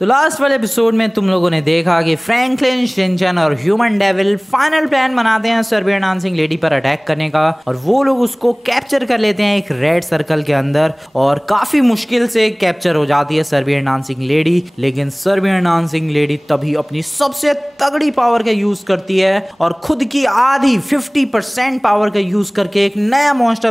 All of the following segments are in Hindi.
तो लास्ट वाले एपिसोड में तुम लोगों ने देखा कि फ्रैंकलिन शिंचन और ह्यूमन डेविल फाइनल प्लान बनाते हैं सर्बियन डांसिंग लेडी पर अटैक करने का और वो लोग उसको कैप्चर कर लेते हैं एक रेड सर्कल के अंदर और काफ़ी मुश्किल से कैप्चर हो जाती है सर्बियन डांसिंग लेडी लेकिन सर्बियन डांसिंग लेडी तभी अपनी सबसे तगड़ी पावर का यूज़ करती है और खुद की आधी 50 परसेंट पावर का यूज़ करके एक नया मॉन्स्टर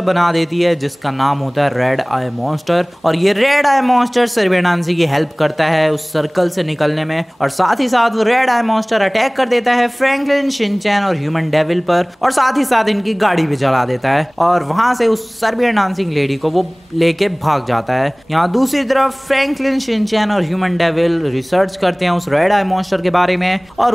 बना देती है, जिसका नाम होता है रेड आई मॉन्स्टर और ये red eye monster Serbian dancing की हेल्प करता है उस सर्कल से निकलने में और साथ ही साथ वो रेड आई मॉन्स्टर अटैक कर देता है फ्रैंकलिन शिनचैन और ह्यूमन डेविल पर और साथ ही साथ इनकी गाड़ी भी जला देता है और वहाँ से उस सर्बियन डांसिंग लेडी को वो लेके भाग जाता है। यहाँ दूसरी तरफ़ फ्रैंकलिन शिनचैन और ह्यूमन डेविल रिसर्च करते हैं उस रेड आई मॉन्स्टर के बारे में और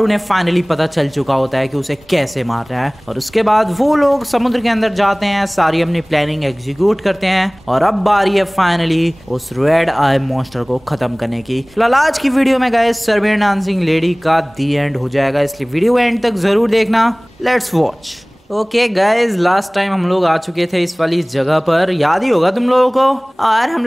उन्हें फाइनली पता चल चुका होता है कि उसे कैसे मार रहा है और उसके बाद वो लोग समुद्र के अंदर जाते हैं, सारी अपनी प्लानिंग एग्जीक्यूट करते हैं और अब बारी है फाइनली उस रेड आई मॉन्स्टर को खत्म करने की। फ़िलहाल आज की वीडियो में गए सर्बियन डांसिंग लेडी का दी एंड हो जाएगा। इसलिए वीडियो एंड तक ज़रूर देखना। Let's watch okay guys last time हम लोग आ चुके थे इस वाली जगह पर। याद ही होगा तुम लोगों को? और हम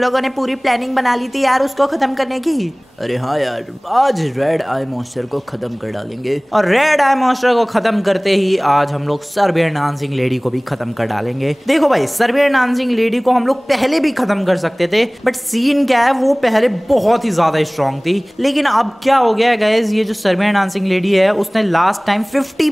लोगों ने पूरी प्लानिंग बना ली थी यार, उसको खत्म करने की। अरे हाँ यार, आज रेड आई मॉन्स्टर को खत्म कर डालेंगे। और रेड आई मॉन्स्टर को खत्म करते ही आज हम लोग सर्बियन डांसिंग लेडी को भी खत्म कर डालेंगे। देखो भाई सर्बियन डांसिंग लेडी को हम लोग पहले भी खत्म कर सकते थे बट सीन क्या है, वो पहले बहुत ही ज़्यादा स्ट्रॉन्ग थी। लेकिन अब क्या हो गया गैस ये जो सर्बियन डांसिंग लेडी है, उसने लास्ट टाइम फिफ्टी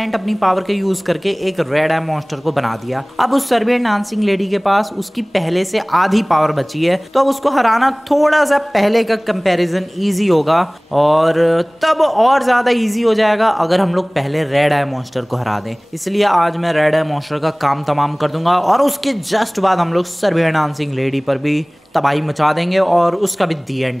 अपनी पावर के यूज़ करके एक रेड आई मॉन्स्टर को बना दिया। अब उस सर्बियन डांसिंग लेडी के पास उसकी पहले से आधी पावर बची है तो अब उसको हराना थोड़ा सा पहले का कंपेरिजन कंपैरिजन ईजी होगा और तब और ज़्यादा ईजी हो जाएगा अगर हम लोग पहले रेड आई मॉन्स्टर को हरा दें। इसलिए आज मैं रेड आई मॉन्स्टर का काम तमाम कर दूँगा और उसके जस्ट बाद हम लोग सर्वे डांसिंग लेडी पर भी तबाही मचा देंगे और उसका भी दी एंड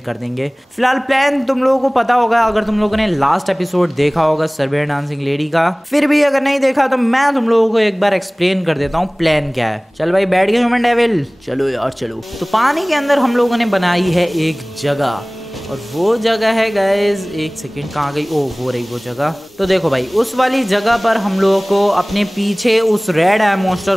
कर देंगे। फ़िलहाल प्लान तुम लोगों को पता होगा, अगर तुम लोगों ने लास्ट एपिसोड देखा होगा सर्वे डांसिंग लेडी का, फिर भी अगर नहीं देखा तो मैं तुम लोगों को एक बार एक्सप्लेन कर देता हूँ प्लान क्या है। चल भाई बैठ गए चलो यार, चलो। तो पानी के अंदर हम लोगों ने बनाई है एक जगह। और वो जगह है गैस एक सेकेंड कहाँ गई? ओ हो रही वो जगह। तो देखो भाई, उस वाली जगह पर हम लोगों को अपने पीछे उस रेड आई मोस्टर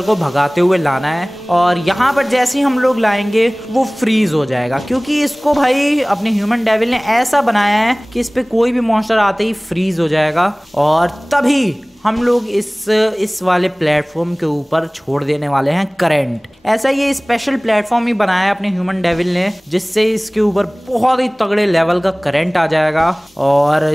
को भगाते हुए लाना है और यहाँ पर जैसे ही हम लोग लाएँगे, वो फ्रीज हो जाएगा। क्योंकि इसको भाई, अपने ह्यूमन डेविल ने ऐसा बनाया है कि इस पे कोई भी मॉन्स्टर आते ही फ्रीज हो जाएगा और तभी हम लोग इस इस वाले प्लेटफॉर्म के ऊपर छोड़ देने वाले हैं करंट ऐसा ये स्पेशल प्लेटफॉर्म ही बनाया है अपने ह्यूमन डेविल ने, जिससे इसके ऊपर बहुत ही तगड़े लेवल का करंट आ जाएगा और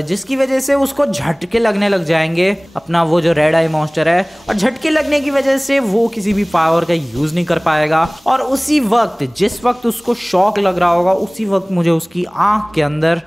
जिसकी वजह से उसको झटके लगने लग जाएँगे अपना वो जो रेड आई मॉन्स्टर है और झटके लगने की वजह से वो किसी भी पावर का यूज़ नहीं कर पाएगा और उसी वक्त, जिस वक्त उसको शॉक लग रहा होगा, उसी वक्त मुझे उसकी आँख के अंदर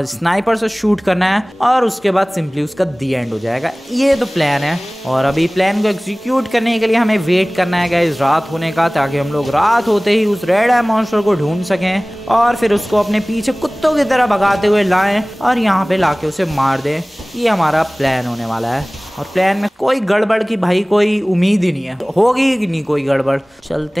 स्नाइपर से शूट करना है और उसके बाद सिंपली उसका दी एंड हो जाएगा। ये तो प्लान है। और अभी प्लान को एग्जीक्यूट करने के लिए हमें वेट करना है गाइज़ रात होने का, ताकि हम लोग रात होते ही उस रेड आई मॉन्स्टर को ढूंढ सकें और फिर उसको अपने पीछे कुत्तों की तरह भगाते हुए लाएँ और यहाँ पे लाके उसे मार दें। ये हमारा प्लान होने वाला है। और प्लान में कोई गड़बड़ की भाई कोई उम्मीद ही नहीं है। होगी कि नहीं कोई गड़बड़? चलते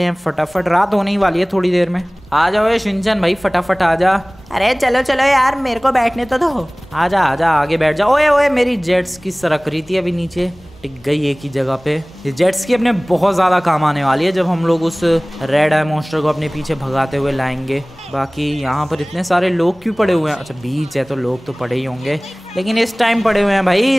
हैं फटाफट। रात होने ही वाली है थोड़ी देर में। आ जाओ ये शिंचन भाई फटाफट आ जा। अरे चलो चलो यार मेरे को बैठने तो दो। आ जा आ जा आगे बैठ जाओ ओए ओए मेरी जेट्स की सरक रही थी अभी नीचे। टिक गई एक ही जगह पे। ये जेट्स की अपने बहुत ज़्यादा काम आने वाली है जब हम लोग उस रेड आई मोस्टर को अपने पीछे भगाते हुए लाएँगे। बाकी यहाँ पर इतने सारे लोग क्यों पड़े हुए हैं? अच्छा बीच है तो लोग तो पड़े ही होंगे। लेकिन इस टाइम पड़े हुए हैं भाई।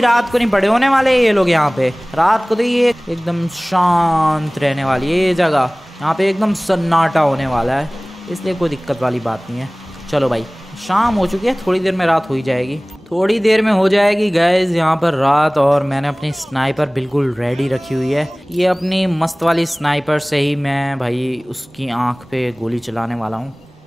रात को नहीं, पड़े होने वाले ये लोग यहाँ पे। रात को तो ये एकदम शांत रहने वाली है ये जगह। यहाँ पे एकदम सन्नाटा होने वाला है। इसलिए कोई दिक्कत वाली बात नहीं है। चलो भाई, शाम हो चुकी है, थोड़ी देर में रात हो ही जाएगी। थोड़ी देर में हो जाएगी गैस यहाँ पर रात और मैंने अपनी स्नाइपर बिल्कुल रेडी रखी हुई है। ये अपनी मस्त वाली स्नाइपर से ही मैं भाई उसकी आँख पे गोली चलाने वाला हूँ।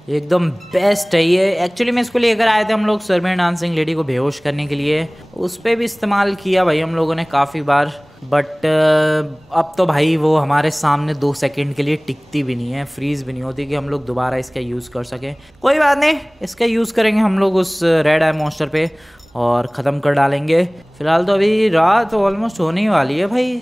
एकदम बेस्ट है ये। एक्चुअली मैं इसको लेकर आए थे हम लोग सरमेन डांसिंग लेडी को बेहोश करने के लिए, उस पर भी इस्तेमाल किया भाई हम लोगों ने काफ़ी बार। बट अब तो भाई वो हमारे सामने दो सेकंड के लिए टिकती भी नहीं है फ्रीज भी नहीं होती कि हम लोग दोबारा इसका यूज़ कर सकें। कोई बात नहीं, इसका यूज़ करेंगे हम लोग उस रेड आई मोस्टर पे और ख़त्म कर डालेंगे। फ़िलहाल तो अभी रात ऑलमोस्ट होने ही वाली है भाई।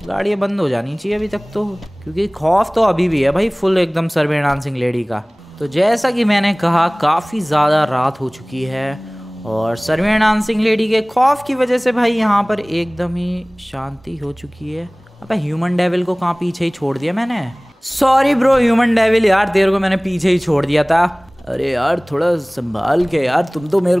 गाड़ियाँ बंद हो जानी चाहिए अभी तक तो क्योंकि खौफ तो अभी भी है भाई फुल एकदम सर्वे डांसिंग लेडी का। तो जैसा कि मैंने कहा, काफ़ी ज़्यादा रात हो चुकी है। और सर्वे डांसिंग लेडी के खौफ की वजह से भाई यहाँ पर एकदम ही शांति हो चुकी है। अब ह्यूमन डेविल को कहाँ पीछे ही छोड़ दिया मैंने? सॉरी ब्रो ह्यूमन डेविल यार देर को मैंने पीछे ही छोड़ दिया था। अरे यार, थोड़ा संभाल के यार, तुम तो मेरे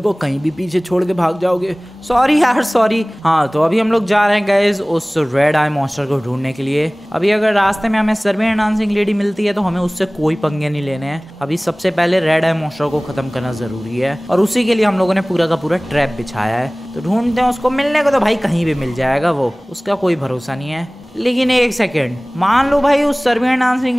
को कहीं भी पीछे छोड़ के भाग जाओगे। सॉरी यार सॉरी हाँ तो अभी हम लोग जा रहे हैं गैस उस रेड आई मॉन्स्टर को ढूँढने के लिए। अभी अगर रास्ते में हमें सर्वे डांसिंग लेडी मिलती है तो हमें उससे कोई पंगे नहीं लेने हैं। अभी सबसे पहले रेड आई मॉन्स्टर को खत्म करना ज़रूरी है, और उसी के लिए हम लोगों ने पूरा का पूरा ट्रैप बिछाया है। तो ढूंढते हैं उसको, मिलने को तो भाई कहीं भी मिल जाएगा वो, उसका कोई भरोसा नहीं है। लेकिन एक सेकेंड मान लो भाई उस सर्बियन डांसिंग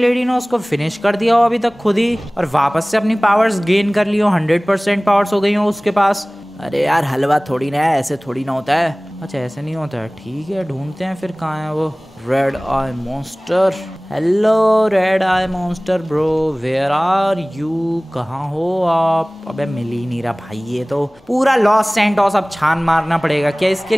लेडी ने उसको फिनिश कर दिया हो अभी तक खुद ही, और वापस से अपनी पावर्स गेन कर ली हो हंड्रेड परसेंट पावर्स हो गई हो उसके पास। अरे यार, हलवा थोड़ी ना है, ऐसे थोड़ी ना होता है। अच्छा ऐसे नहीं होता है। ठीक है, ढूंढते हैं फिर कहाँ है वो। Red eye monster hello red eye monster bro where are you कहाँ हो आप? अबे मिल ही नहीं रहा भाई ये तो। पूरा लॉस सेंटॉस अब छान मारना पड़ेगा। क्या इसके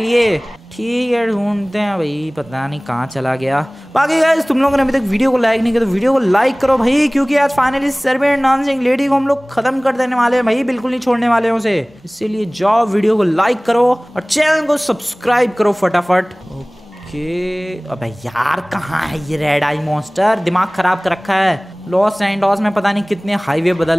लिए? ठीक है, ढूंढते हैं भाई, पता नहीं कहाँ चला गया। बाकी गाइस तुम लोगों ने अभी तक वीडियो को लाइक नहीं किया तो वीडियो को लाइक करो भाई, क्योंकि आज फाइनली सर्वेंट डांसिंग लेडी को हम लोग खत्म कर देने वाले हैं भाई, बिल्कुल नहीं छोड़ने वाले हैं उसे। इसीलिए जाओ, वीडियो को लाइक करो और चैनल को सब्सक्राइब करो फटाफट। ओके अबे यार कहाँ है ये रेड आई मॉन्स्टर दिमाग खराब कर रखा है। लॉस एंडॉस में पता नहीं कितने हाईवे बदल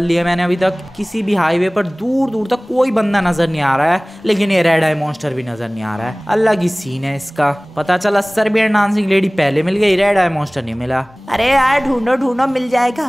लिए मैंने अभी तक। किसी भी हाईवे पर दूर दूर तक कोई बंदा नज़र नहीं आ रहा है लेकिन ये रेड आई मॉन्स्टर भी नज़र नहीं आ रहा है। अलग ही सीन है इसका। पता चला सर्बियन डांसिंग लेडी पहले मिल गई रेड आई मॉन्स्टर नहीं मिला। अरे यार ढूंढो ढूंढो मिल जाएगा।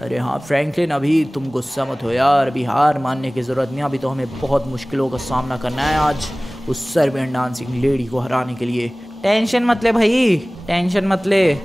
अरे हाँ फ्रैंकलिन अभी तुम गुस्सा मत हो यार। अभी हार मानने की ज़रूरत नहीं अभी तो हमें बहुत मुश्किलों का सामना करना है आज उस सर्बियन डांसिंग लेडी को हराने के लिए। टेंशन मत ले भाई टेंशन मत ले। आ,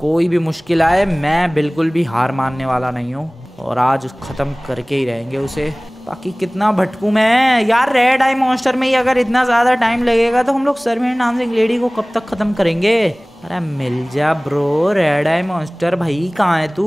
कोई भी मुश्किल आए मैं बिल्कुल भी हार मानने वाला नहीं हूँ और आज ख़त्म करके ही रहेंगे उसे। बाकी कितना भटकू मैं? यार रेड आई मॉन्स्टर में ही अगर इतना ज़्यादा टाइम लगेगा तो हम लोग सर्वेंट डांसिंग लेडी को कब तक ख़त्म करेंगे? अरे मिल जा ब्रो रेड आई मॉन्स्टर भाई कहाँ है तू?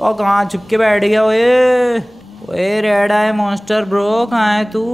और कहाँ छुप के बैठ गया ओए? ओए रेड आई मॉन्स्टर ब्रो कहाँ है तू?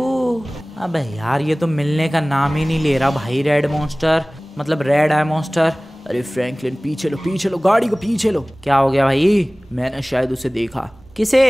अबे यार, ये तो मिलने का नाम ही नहीं ले रहा भाई रेड मॉन्स्टर मतलब रेड आई मॉन्स्टर अरे फ्रैंकलिन पीछे लो पीछे लो, गाड़ी को पीछे लो। क्या हो गया भाई? मैंने शायद उसे देखा। किसे?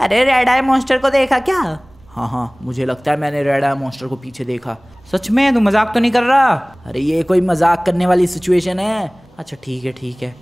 अरे रेड आई मॉन्स्टर को देखा क्या? हाँ हाँ मुझे लगता है मैंने रेड आई मॉन्स्टर को पीछे देखा। सच में, तू मज़ाक तो नहीं कर रहा? अरे ये कोई मज़ाक करने वाली सिचुएशन है। अच्छा ठीक है ठीक है।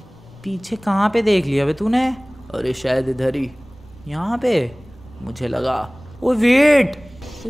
पीछे कहाँ पे देख लिया अबे तूने? अरे शायद इधर ही। यहाँ पे? मुझे लगा। ओ वेट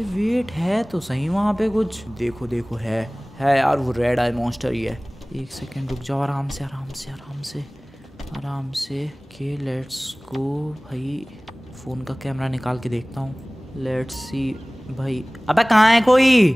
वेट है तो सही वहाँ पे कुछ? देखो देखो, है है यार वो रेड आई मॉन्स्टर ही है। एक सेकेंड रुक जाओ, आराम से आराम से आराम से आराम से। के लेट्स गो भाई। फ़ोन का कैमरा निकाल के देखता हूँ। लेट्स सी भाई। अबे कहाँ है कोई?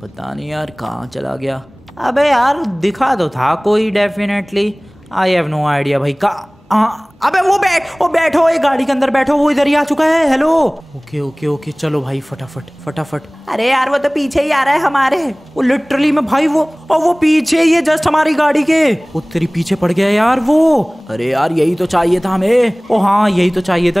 पता नहीं यार, कहाँ चला गया? अबे यार, दिखा तो था कोई definitely I have no idea भाई। का हाँ अबे वो बैठ वो बैठो ये गाड़ी के अंदर बैठो वो इधर ही आ चुका है हेलो ओके ओके ओके चलो भाई फटाफट फटाफट। अरे यार वो तो पीछे ही आ रहा है हमारे। वो लिटरली में भाई वो और वो पीछे ही है जस्ट हमारी गाड़ी के। वो तेरी पीछे पड़ गया यार वो। अरे यार यही तो चाहिए था हमें। ओ हाँ यही तो चाहिए था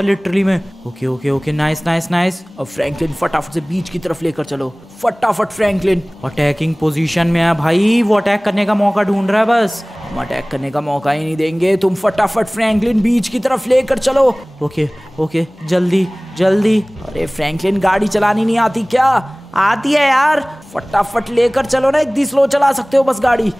लिटरली में। Okay okay okay nice nice nice अब फ्रैंकलिन फटाफट से बीच की तरफ़ लेकर चलो। फटाफट फ्रैंकलिन अटैकिंग पोजीशन में है भाई वो अटैक करने का मौका ढूंढ रहा है बस। हम अटैक करने का मौका ही नहीं देंगे तुम फटाफट फ्रैंकलिन बीच की तरफ़ लेकर चलो। ओके ओके जल्दी जल्दी। अरे फ्रैंकलिन गाड़ी चलानी नहीं आती क्या? आती है यार। फटाफट लेकर चलो ना इतनी स्लो चला सकते हो बस गाड़ी।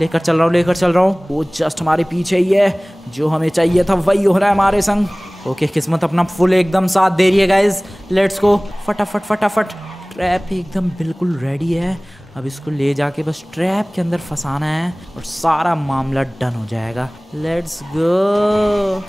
लेकर चल रहा हूँ लेकर चल रहा हूँ। वो जस्ट हमारे पीछे ही है। जो हमें चाहिए था वही हो रहा है हमारे संग। ओके किस्मत अपना फुल एकदम साथ दे रही है गाइज़ लेट्स गो फटाफट फटाफट। ट्रैप एकदम बिल्कुल रेडी है। अब इसको ले जाके बस ट्रैप के अंदर फंसाना है और सारा मामला डन हो जाएगा। लेट्स गो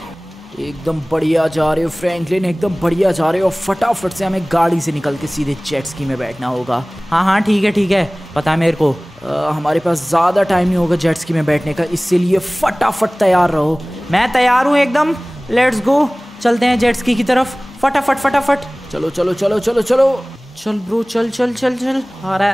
एकदम बढ़िया जा रहे हो फ्रैंकलिन एकदम बढ़िया जा रहे हो। फटाफट से हमें गाड़ी से निकल के सीधे जेट स्की में बैठना होगा। हाँ हाँ ठीक है ठीक है। पता है मेरे को आ, हमारे पास ज़्यादा टाइम नहीं होगा जेट स्की में बैठने का इसीलिए फटाफट तैयार रहो। मैं तैयार हूँ एकदम। लेट्स गो चलते हैं जेट स्की की तरफ़। फटाफट फटाफट। चलो चलो चलो चलो चलो। चल ब्रो चल चल चल चल। अरे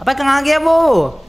अबे कहाँ गया वो?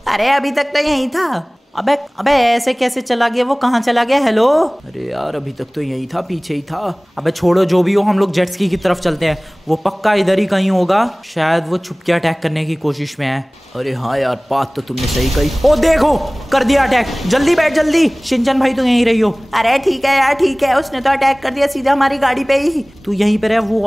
अरे अभी तक तो यहीं था। अबे अबे ऐसे कैसे चला गया वो? कहाँ चला गया? हेलो? अरे यार अभी तक तो यही था पीछे ही था। अबे छोड़ो जो भी हो हम लोग जेट्स की तरफ़ चलते हैं। वो पक्का इधर ही कहीं होगा। शायद वो छुप के अटैक करने की कोशिश में है। अरे हाँ यार बात तो तुमने सही कही। ओ देखो कर दिया अटैक जल्दी बैठ जल्दी। सिंचन भाई तो यहीं रही हो। अरे ठीक है यार ठीक है। उसने तो अटैक कर दिया सीधा हमारी गाड़ी पे ही। तू यहीं पर है वो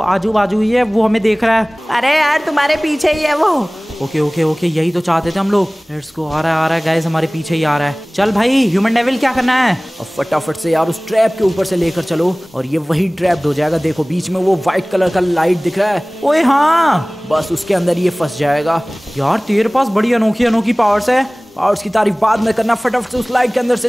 आजू बाजू ही है वो हमें देख रहा है। अरे यार तुम्हारे पीछे ही है वो। ओके ओके ओके यही तो चाहते थे हम लोग। लेट्स गो आ रहा है आ रहा है गाइस हमारे पीछे ही आ रहा है। चल भाई ह्यूमन डेविल क्या करना है? अब फटाफट से यार उस ट्रैप के ऊपर से लेकर चलो और ये वही ट्रैप हो जाएगा। देखो बीच में वो व्हाइट कलर का लाइट दिख रहा है। ओए हाँ। बस उसके अंदर ये फंस जाएगा। यार तेरे पास बड़ी अनोखी अनोखी पावर्स है। पावर्स की तारीफ़ बाद में करना, फटाफट से उस लाइट के अंदर से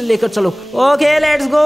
लेकर चलो। ओके लेट्स गो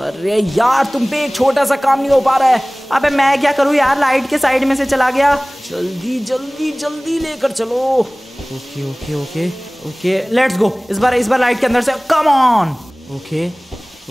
अरे यार, तुम पे एक छोटा सा काम नहीं हो पा रहा है। अबे मैं क्या करूँ यार लाइट के साइड में से चला गया। जल्दी जल्दी जल्दी लेकर चलो। Okay okay okay okay let's go इस बार इस बार लाइट के अंदर से कम ऑन ओके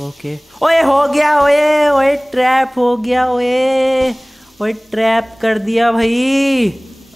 ओके ओए, हो गया, ओए ओए ट्रैप हो गया, ओए ओए ट्रैप कर दिया भाई।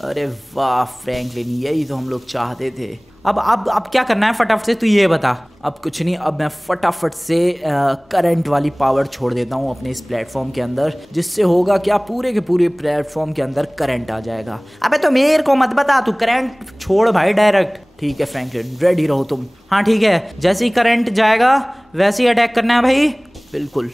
अरे वाह फ्रैंकलिन यही तो हम लोग चाहते थे। अब अब अब क्या करना है फटाफट से? तू ये बता। अब कुछ नहीं, अब मैं फटाफट से करंट वाली पावर छोड़ देता हूँ अपने इस प्लेटफॉर्म के अंदर, जिससे होगा क्या पूरे के पूरे प्लेटफॉर्म के अंदर करंट आ जाएगा। अबे तो मेरे को मत बता, तू करंट छोड़ भाई डायरेक्ट ठीक है फ्रैंकलिन रेडी रहो तुम। हाँ ठीक है, जैसे ही करंट जाएगा, वैसे ही अटैक करना है भाई। बिल्कुल।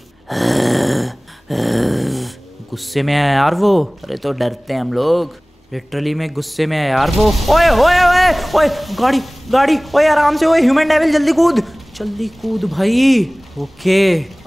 गुस्से में है यार वो। अरे तो डरते हैं हम लोग। लिटरली में गुस्से में है यार, वो, ओए ओए ओए ओए, गाड़ी गाड़ी, ओए, आराम से, ओए ह्यूमन डेविल जल्दी कूद जल्दी कूद भाई। ओके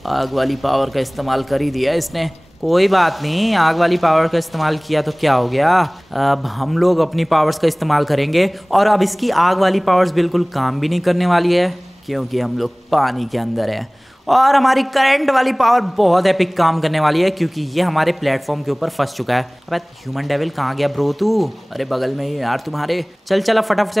आग वाली पावर का इस्तेमाल कर ही दिया इसने। कोई बात नहीं, आग वाली पावर का इस्तेमाल किया तो क्या हो गया? अब हम लोग अपनी पावर्स का इस्तेमाल करेंगे, और अब इसकी आग वाली पावर्स बिल्कुल काम भी नहीं करने वाली है, क्योंकि हम लोग पानी के अंदर हैं। और हमारी करंट वाली पावर बहुत एपिक काम करने वाली है, क्योंकि ये हमारे प्लेटफॉर्म के ऊपर फंस चुका है। अब ह्यूमन डेविल कहाँ गया ब्रो तू? अरे बगल में यार तुम्हारे। चल चल फटाफट से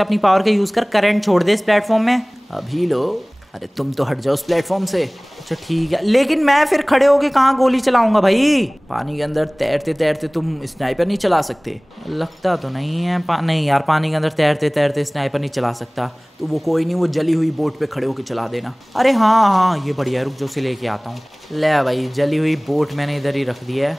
अपनी पावर का यूज़ कर करंट छोड़ दे इस प्लेटफॉर्म में। अभी लो। अरे तुम तो हट जाओ उस प्लेटफॉर्म से। अच्छा ठीक है। लेकिन मैं फिर खड़े होके कहाँ गोली चलाऊँगा भाई? पानी के अंदर तैरते तैरते तुम स्नाइपर नहीं चला सकते। लगता तो नहीं है, पा... नहीं यार, पानी के अंदर तैरते तैरते स्नाइपर नहीं चला सकता। तो वो कोई नहीं, वो जली हुई बोट पे खड़े होकर चला देना। अरे हाँ हाँ ये बढ़िया रुक जो से लेके आता हूँ। ले भाई, जली हुई बोट मैंने इधर ही रख दी है।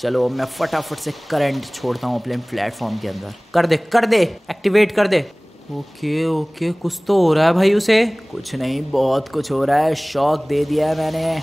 चलो मैं फटाफट से करंट छोड़ता हूँ अपने प्लेटफॉर्म के अंदर। कर दे कर दे एक्टिवेट कर दे। ओके ओके, कुछ तो हो रहा है भाई उसे। कुछ नहीं, बहुत कुछ हो रहा है। शौक दे दिया है मैंने।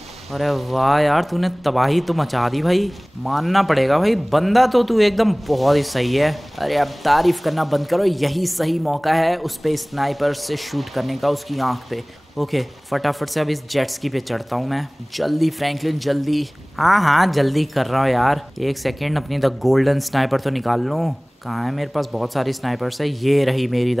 अरे वाह यार, तूने तबाही तो मचा दी भाई। मानना पड़ेगा भाई, बंदा तो तू एकदम बहुत ही सही है। अरे अब तारीफ़ करना बंद करो, यही सही मौका है उस पर स्नाइपर से शूट करने का उसकी आँख पे। ओके, फटाफट से अब इस जेट्सकी पे चढ़ता हूँ मैं। जल्दी, फ्रैंकलिन, जल्दी। हाँ हाँ जल्दी कर रहा हूँ यार। एक सेकेंड, अपनी द गोल्डन स्नाइपर तो निकाल लूँ। कहाँ है? मेरे पास बहुत सारी स्नाइपर्स है। ये रही मेरी द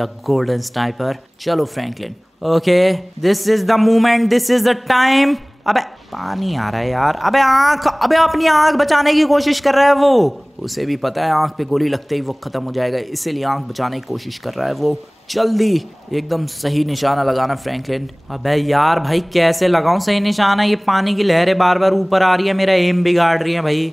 गोल्डन स्नाइपर चलो Franklin okay this is the moment this is the time अबे, पानी आ रहा है यार। अबे, आँख, अबे, अपनी आँख बचाने की कोशिश कर रहा है वो। उसे भी पता है, आँख पे गोली लगते ही वो खत्म हो जाएगा। इसीलिए आँख बचाने की कोशिश कर रहा है वो। जल्दी, एकदम सही निशाना लगाना फ्रैंकलिन अबे यार, भाई, कैसे लगाऊँ? सही निशाना? ये पानी की लहरें बार बार ऊपर आ रही है। मेरा एम बिगाड़ रही है, भाई।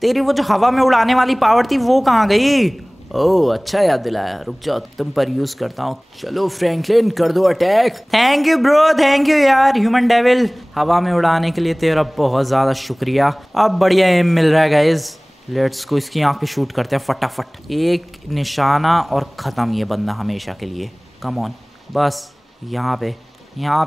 तेरी वो जो हवा में उड़ाने वाली पावर थी, वो कहाँ गई? ओह अच्छा याद दिलाया। रुक जाओ तुम पर यूज़ करता हूँ। चलो फ्रैंकलिन कर दो attack. Thank you bro thank you यार ह्यूमन डेविल हवा में उड़ाने के लिए तेरा बहुत ज़्यादा शुक्रिया। अब बढ़िया एम मिल रहा है गाइज़ लेट्स को इसकी आँख पे शूट करते हैं फटाफट। एक निशाना और ख़त्म ये बंदा हमेशा के लिए। कम ऑन बस यहाँ पे यहाँ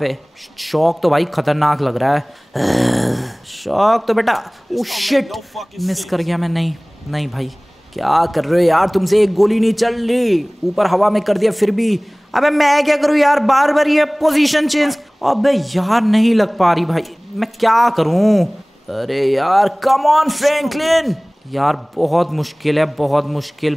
पे। शौक तो भाई खतरनाक लग रहा है। शौक तो बेटा ओ शिट मिस कर गया मैं नहीं नहीं भाई। क्या कर रहे हो यार? तुमसे एक गोली नहीं चल रही। ऊपर हवा में कर दिया, फिर भी। अबे मैं क्या करूँ यार? बार बार ये पोजीशन चेंज अबे यार नहीं लग पा रही भाई। मैं क्या करूँ? अरे यार कम ऑन फ्रैंकलिन यार, बहुत मुश्किल है, बहुत मुश्किल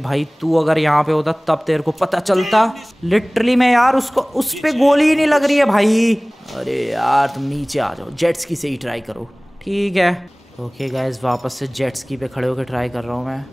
भाई। तू अगर यहाँ पे होता, तब तेरे को पता चलता। लिटरली मैं यार उसको, उस पे गोली ही नहीं लग रही है भाई। अरे यार, तुम नीचे आ जाओ। जेट्स की से ही ट्राई करो। ठीक है। ओके गाइस वापस से जेट्स की पे खड़े होकर ट्राई कर रहा हूँ मैं।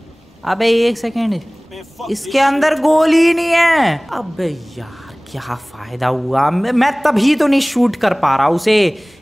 अबे एक सेकेंड इसके अंदर गोली नहीं है। अबे यार क्या फ़ायदा हुआ? मैं, मैं तभी तो नहीं शूट कर पा रहा उसे।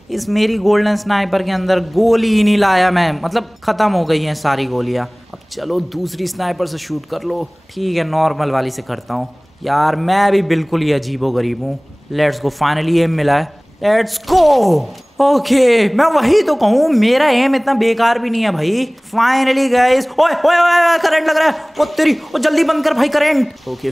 इस मेरी गोल्डन स्नाइपर के अंदर गोली ही नहीं लाया मैं। मतलब ख़त्म हो गई हैं सारी गोलियाँ। अब चलो दूसरी स्नाइपर से शूट कर लो। ठीक है नॉर्मल वाली से करता हूँ। यार मैं भी बिल्कुल ही अजीबो गरीब हूँ। लेट्स गो फाइनली एम मिला है। लेट्स गो ओके मैं वही तो कहूँ मेरा एम इतना बेकार भी नहीं है भाई। फाइनली गाइस ओए ओए ओए करंट लग रहा है। ओ तेरी ओ जल्दी बंद कर भाई करंट ओके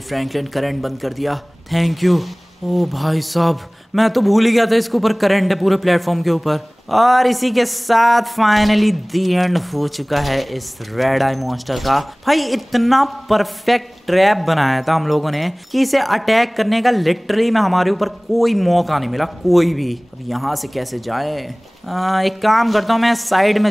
फ्रैंकलिन करंट बंद कर दिया। थैंक यू ओ भाई साहब मैं तो भूल ही गया था इसके ऊपर करंट है पूरे प्लेटफॉर्म के ऊपर। और इसी के साथ फाइनली दी एंड हो चुका है इस रेड आई मॉन्स्टर का। भाई इतना परफेक्ट ट्रैप बनाया था हम लोगों ने कि इसे अटैक करने का लिटरली में हमारे ऊपर कोई मौका नहीं मिला कोई भी। अब यहाँ से कैसे जाए? आ, एक काम करता हूँ मैं साइड में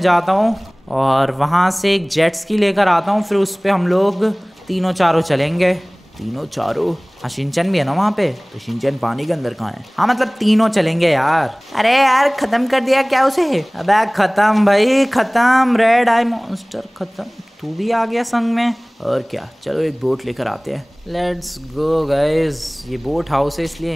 जाता हूँ और वहाँ से एक जेट्स की लेकर आता हूँ फिर उस पर हम लोग तीनों चारों चलेंगे। तीनों चारों। हाँ सिंचन भी है ना वहाँ पे? तो सिंचन पानी के अंदर कहाँ है? हाँ मतलब तीनों चलेंगे यार। अरे यार खत्म कर दिया क्या उसे? अबे खत्म भाई खत्म। रेड आई मॉन्स्टर खत्म। तू भी आ गया संग में। और क्या? चलो एक बोट लेकर आते हैं। लेट्स गो गाइस ये बोट हाउस है इसलिए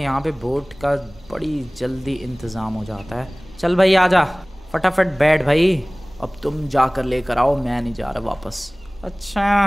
यहाँ पे बोट का बड़ी जल्दी इंतज़ाम हो जाता है। चल भाई आ जा। फटाफट बैठ भाई। अब तुम जाकर लेकर आओ मैं नहीं जा रहा वापस। अच्छा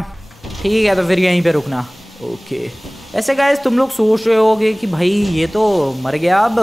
ठीक है तो फिर यहीं पे रुकना। ओके ऐसे गाइस तुम लोग सोच रहे होगे कि भाई, ये तो मर गया अब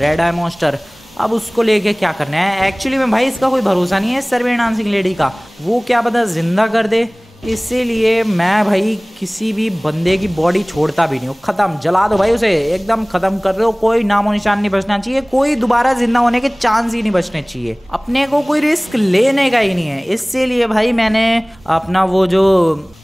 रेड आई मॉन्स्टर अब उसको लेके क्या करना है? एक्चुअली में भाई, इसका कोई भरोसा नहीं है सर्वे डांसिंग लेडी का। वो क्या पता ज़िंदा कर दे? इसीलिए मैं भाई किसी भी बंदे की बॉडी छोड़ता भी नहीं हूँ। खत्म। जला दो भाई उसे। एकदम खत्म कर दो कोई नामो निशान नहीं बचना चाहिए। कोई दोबारा ज़िंदा होने के चांस ही नहीं बचने चाहिए। अपने को कोई रिस्क लेने का ही नहीं है। इसीलिए भाई मैंने अपना वो जो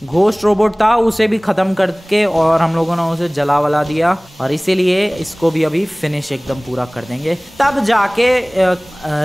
घोस्ट रोबोट था, उसे भी खत्म करके और हम लोगों ने उसे जला वला दिया। और इसीलिए इसको भी अभी फिनिश एकदम पूरा कर देंगे। तब जाके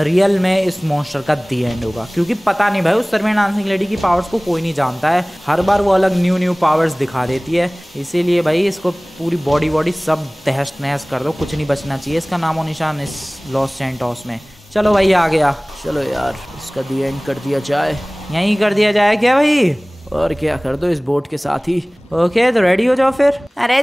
रियल में इस मॉन्स्टर का दी एंड होगा। क्योंकि पता नहीं भाई, उस सरवे डांसिंग लेडी की पावर्स को कोई नहीं जानता। है। हर बार वो अलग न्यू न्यू पावर्स दिखा देती है। इसीलिए भाई इसको पूरी बॉडी वॉडी सब तहस नहस कर दो कुछ नहीं बचना चाहिए। इसका नामो निशान इस लॉस सेंटोस में। चलो भाई आ गया। चलो यार इसका दी एंड कर दिया जाए। यहीं कर दिया जाए क्या भाई? और क्या कर दो इस बोट के साथ ही। ओके तो रेडी हो जाओ फिर। अरे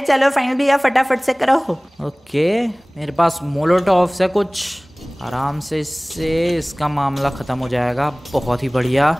चलो फाइनल भैया फटाफट से करो। ओके मेरे पास मोलोटॉफ्स है कुछ। आराम से इससे इसका मामला ख़त्म हो जाएगा। बहुत ही बढ़िया।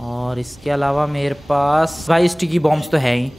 और इसके अलावा मेरे पास भाई स्टिकी बॉम्ब्स तो है ही।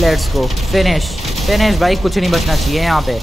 लेट्स गो फिनिश फिनिश भाई, कुछ नहीं बचना चाहिए यहाँ पे।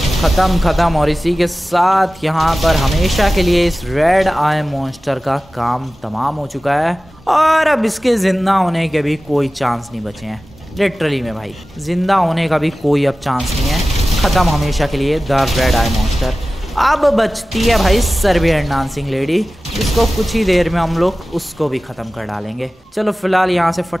ख़त्म ख़त्म। और इसी के साथ यहाँ पर हमेशा के लिए इस रेड आई मॉन्स्टर का काम तमाम हो चुका है। और अब इसके ज़िंदा होने के भी कोई चांस नहीं बचे हैं। लिटरली में भाई। ज़िंदा होने का भी कोई अब चांस नहीं है। ख़त्म हमेशा के लिए द रेड आई मॉन्स्टर अब बचती है भाई सर्बियन डांसिंग लेडी जिसको कुछ ही देर में हम लोग उसको भी ख़त्म कर डालेंगे। चलो फ़िलहाल यहाँ से फट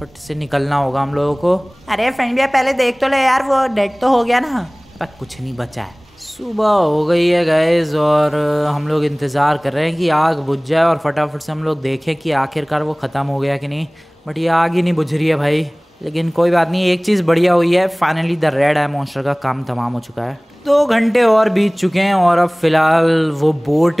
फट से निकलना होगा हम लोगों को। अरे फ्रेंड भैया पहले देख तो ले यार वो डेड तो हो गया ना। पर कुछ नहीं बचा है। सुबह हो गई है गैस और हम लोग इंतज़ार कर रहे हैं कि आग बुझ जाए और फटाफट से हम लोग देखें कि आखिरकार वो ख़त्म हो गया कि नहीं। बट ये आग ही नहीं बुझ रही है भाई। लेकिन कोई बात नहीं एक चीज़ बढ़िया हुई है finally the red eye monster का काम तमाम हो चुका है। दो घंटे और बीत चुके हैं और अब फ़िलहाल वो बोट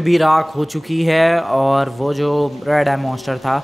भी राख हो चुकी है और वो जो रेड आई मॉन्स्टर था,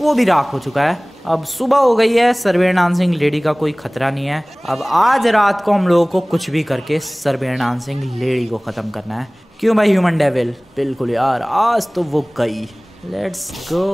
वो भी राख हो चुका है। अब सुबह हो गई है सरवेर डांसिंग लेडी का कोई खतरा नहीं है। अब आज रात को हम लोगों को कुछ भी करके सरवेर डांसिंग लेडी को ख़त्म करना है। क्यों भाई ह्यूमन डेविल बिल्कुल यार, आज तो वो गई। Let's go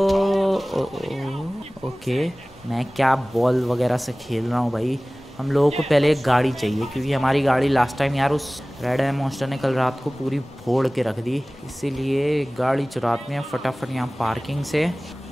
okay. मैं क्या बॉल वगैरह से खेल रहा हूँ भाई? हम लोगों को पहले एक गाड़ी चाहिए क्योंकि हमारी गाड़ी लास्ट टाइम यार उस रेड आई मॉन्स्टर ने कल रात को पूरी फोड़ के रख दी। इसीलिए गाड़ी चुराते हैं फटाफट यहाँ पार्किंग से।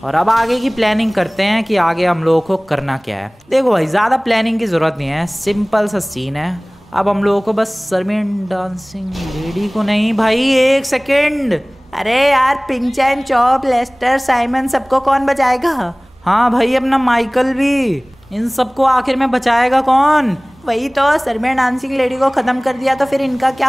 और अब आगे की प्लानिंग करते हैं कि आगे हम लोगों को करना क्या है। देखो भाई ज़्यादा प्लानिंग की ज़रूरत नहीं है सिंपल सा सीन है। अब हम लोगों को बस सरमीन डांसिंग लेडी को नहीं भाई एक सेकेंड अरे यार पिंचैन चौप लेस्टर साइमन सबको कौन बचाएगा हाँ भाई अपना माइकल भी। इन सबको आखिर में बचाएगा कौन? वही तो सरमेन डांसिंग लेडी को ख़त्म कर दिया तो फिर इनका क्या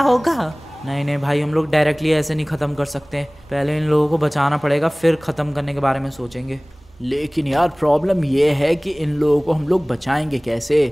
होगा? नहीं नहीं भाई हम लोग डायरेक्टली ऐसे नहीं ख़त्म कर सकते। पहले इन लोगों को बचाना पड़ेगा फिर ख़त्म करने के बारे में सोचेंगे। लेकिन यार प्रॉब्लम ये है कि इन लोगों को हम लोग बचाएँगे कैसे?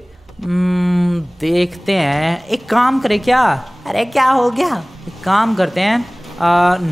हम्म, देखते हैं। एक काम करें क्या? अरे क्या हो गया? एक काम करते हैं।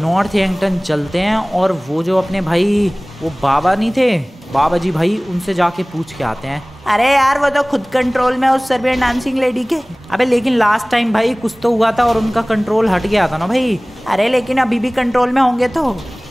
नॉर्थ एंगटन चलते हैं और वो जो अपने भाई वो बाबा नहीं थे? बाबा जी भाई उनसे जाके पूछ के आते हैं। अरे यार वो तो खुद कंट्रोल में उस सर्बियन डांसिंग लेडी के। अबे लेकिन लास्ट टाइम भाई कुछ तो हुआ था और उनका कंट्रोल हट गया था ना भाई। अरे लेकिन अभी भी कंट्रोल में होंगे तो।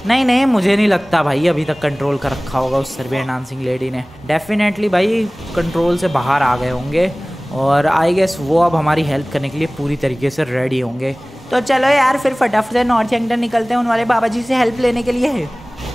नहीं नहीं मुझे नहीं लगता भाई अभी तक कंट्रोल कर रखा होगा उस सर्बियन डांसिंग लेडी ने। डेफिनेटली भाई कंट्रोल से बाहर आ गए होंगे और आई गेस वो अब हमारी हेल्प करने के लिए पूरी तरीके से रेडी होंगे। तो चलो यार फिर फटाफट से नॉर्थ एंगटन निकलते हैं उन वाले बाबा जी से हेल्प लेने के लिए।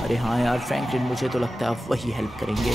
अरे हाँ यार फ्रैंकलिन मुझे तो लगता है वही हेल्प करेंगे।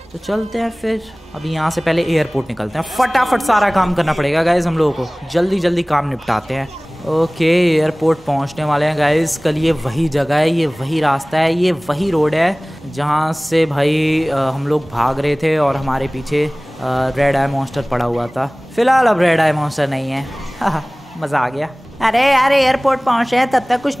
तो चलते हैं फिर। अभी यहाँ से पहले एयरपोर्ट निकलते हैं। फटाफट सारा काम करना पड़ेगा गाइज़ हम लोगों को। जल्दी जल्दी काम निपटाते हैं। ओके एयरपोर्ट पहुँचने वाले हैं गाइज़ कल ये वही जगह है ये वही रास्ता है ये वही रोड है जहाँ से भाई आ, हम लोग भाग रहे थे और हमारे पीछे रेड आई मॉन्स्टर पड़ा हुआ था। फ़िलहाल अब रेड आई मॉन्स्टर नहीं है। मज़ा आ गया। अरे यार एयरपोर्ट पहुँचे हैं तब तक कुछ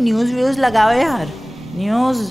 न्यूज़ व्यूज़ लगाओ यार। न्यूज़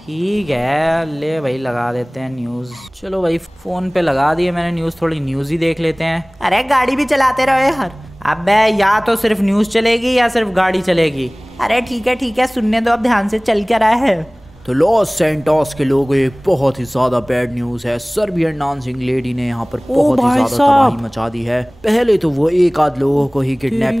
ठीक है ले भाई लगा देते हैं न्यूज़ चलो भाई फ़ोन पे लगा दिए मैंने न्यूज़ थोड़ी न्यूज़ ही देख लेते हैं। अरे गाड़ी भी चलाते रहो यार। अब या तो सिर्फ़ न्यूज़ चलेगी या सिर्फ़ गाड़ी चलेगी। अरे ठीक है ठीक है सुनने दो अब ध्यान से चल क्या रहा है? तो लॉस सेंटोस के लोगों एक बहुत ही ज़्यादा बैड न्यूज़ है। सर्बियन डांसिंग लेडी ने यहाँ पर बहुत ही ज़्यादा तबाही मचा दी है। पहले तो वो एक आध लोगों को ही किडनैप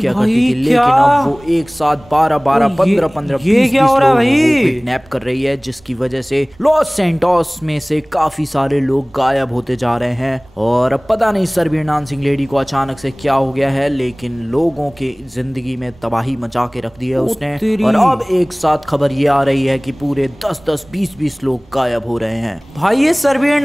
किया करती थी लेकिन अब वो एक साथ बारह बारह पंद्रह पंद्रह हो किडनैप कर रही है जिसकी वजह से लॉस सेंटोस में से काफ़ी सारे लोग गायब होते जा रहे हैं। और अब पता नहीं सर्बियन डांसिंग लेडी को अचानक से क्या हो गया है लेकिन लोगों की ज़िंदगी में तबाही मचा के रख दी है उसने। और अब एक साथ खबर ये आ रही है की पूरे दस दस बीस बीस लोग गायब हो रहे हैं। भाई ये सर्बियन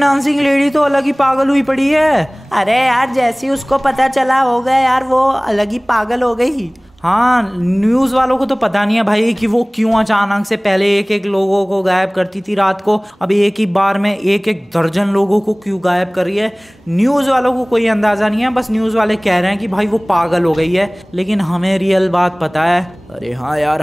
डांसिंग लेडी तो अलग ही पागल हुई पड़ी है। अरे यार जैसे उसको पता चला हो गया यार वो अलग ही पागल हो गई। हाँ न्यूज़ वालों को तो पता नहीं है भाई कि वो क्यों अचानक से पहले एक एक लोगों को गायब करती थी रात को। अभी एक ही बार में एक एक दर्जन लोगों को क्यों गायब कर रही है? न्यूज़ वालों को कोई अंदाज़ा नहीं है बस न्यूज़ वाले कह रहे हैं कि भाई वो पागल हो गई है। लेकिन हमें रियल बात पता है अरे हाँ यार,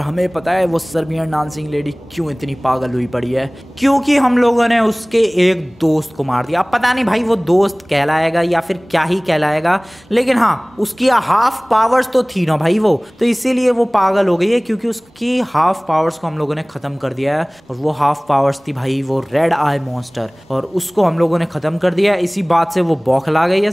हमें पता है वो सर्बियन डांसिंग लेडी क्यों इतनी पागल हुई पड़ी है? क्योंकि हम लोगों ने उसके एक दोस्त को मार दिया। अब पता नहीं भाई वो दोस्त कहलाएगा या फिर क्या ही कहलाएगा, लेकिन हाँ उसकी हाफ़ पावर्स तो थी ना भाई वो। तो इसीलिए वो पागल हो गई है क्योंकि उसकी हाफ़ पावर्स को हम लोगों ने ख़त्म कर दिया है। और वो हाफ़ पावर्स थी भाई वो रेड आई मॉन्स्टर और उसको हम लोगों ने ख़त्म कर दिया इसी बात से वो बौखला गई है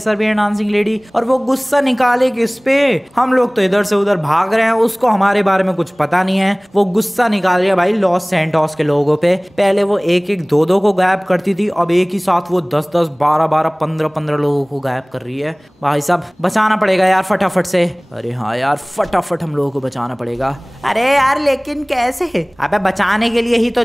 सर्बियन डांसिंग लेडी। और वो गुस्सा निकाले कि किस पे? हम लोग तो इधर से उधर भाग रहे हैं। उसको हमारे बारे में कुछ पता नहीं है। वो गुस्सा निकाल रही है भाई लॉस सेंटोस के लोगों पे। पहले वो एक एक दो दो को गायब करती थी, अब एक ही साथ वो दस दस बारह बारह पंद्रह पंद्रह लोगों को गायब कर रही है। भाई साहब, बचाना पड़ेगा यार फटाफट से। अरे हाँ यार, फटाफट हम लोगों को बचाना पड़ेगा। अरे यार, लेकिन कैसे? अबे बचाने के लिए ही तो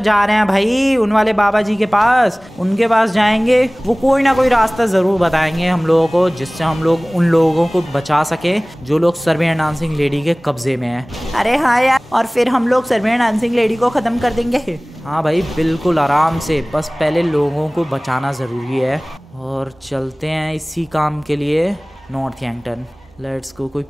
जा रहे हैं भाई, उन वाले बाबा जी के पास। उनके पास जाएँगे, वो कोई ना कोई रास्ता ज़रूर बताएँगे हम लोगों को, जिससे हम लोग उन लोगों को बचा सके, जो लोग सर्बियन डांसिंग लेडी के कब्जे में है। अरे हाँ यार और फिर हम लोग सर्बियन डांसिंग लेडी को ख़त्म कर देंगे। हाँ भाई बिल्कुल आराम से। बस पहले लोगों को बचाना ज़रूरी है। और चलते हैं इसी काम के लिए नॉर्थ यंगटन लेट्स को कोई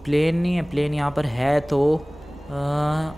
प्लेन नहीं है। प्लेन यहाँ पर है तो आ,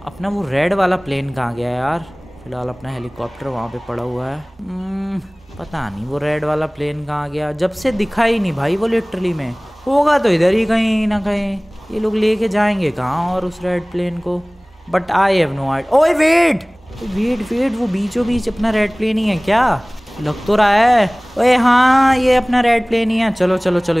अपना वो रेड वाला प्लेन कहाँ गया यार? फ़िलहाल अपना हेलीकॉप्टर वहाँ पे पड़ा हुआ है। हम्म, पता नहीं वो रेड वाला प्लेन कहाँ गया? जब से दिखा ही नहीं भाई वो लिटरली में। होगा तो इधर ही कहीं ना कहीं। ये लोग लेके जाएँगे कहाँ और उस रेड प्लेन को? But I have no idea ओए वेट वेट वेट वो बीचों बीच अपना रेड प्लेन ही है क्या? लग तो रहा है। ओए हाँ ये अपना रेड प्लेन ही है। चलो चलो चलो,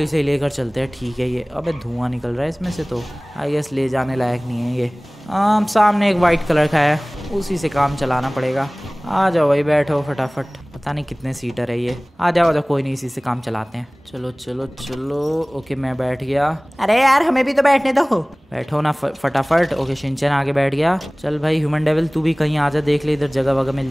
इसे लेकर चलते हैं। ठीक है ये। अबे, धुआँ निकल रहा है इसमें से तो। आई गेस ले जाने लायक नहीं है ये। आम, सामने एक वाइट कलर का है। उसी से काम चलाना पड़ेगा। आ जाओ भाई बैठो फटाफट। पता नहीं कितने सीटर है ये। आ जाओ जाओ कोई नहीं इसी से काम चलाते हैं। चलो चलो चलो। ओके मैं बैठ गया। अरे यार हमें भी तो बैठने दो। बैठो ना फटाफट। ओके सिंचन आगे बैठ गया। चल भाई ह्यूमन डेविल तू भी कहीं आ जा देख ले इधर जगह वगह मिल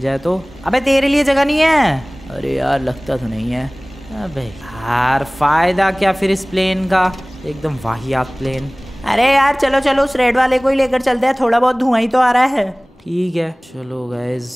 जाए तो। अबे तेरे लिए जगह नहीं है। अरे यार लगता तो नहीं है। अबे यार फ़ायदा क्या फिर इस प्लेन का? एकदम वाहियात प्लेन। अरे यार चलो चलो उस रेड वाले को ही लेकर चलते हैं। थोड़ा बहुत धुआँ ही तो आ रहा है। ठीक है। चलो गैस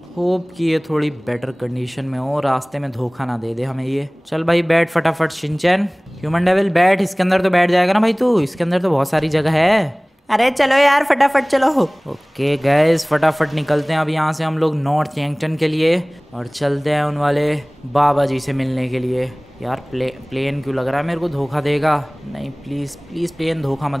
होप कि ये थोड़ी बेटर कंडीशन में हो रास्ते में धोखा ना दे दे हमें ये। चल भाई बैठ फटाफट शिनचैन ह्यूमन डेविल बैठ। इसके अंदर तो बैठ जाएगा ना भाई तू। इसके अंदर तो बहुत सारी जगह है। अरे चलो यार फटाफट चलो। ओके गैस फटाफट निकलते हैं अब यहाँ से हम लोग नॉर्थ यंगटन के लिए और चलते हैं उन वाले बाबा जी से मिलने के लिए। यार प्ले प्लेन क्यों लग रहा है मेरे को? धोखा देगा। नहीं प्लीज़ प्लीज़ प्लेन धोखा मत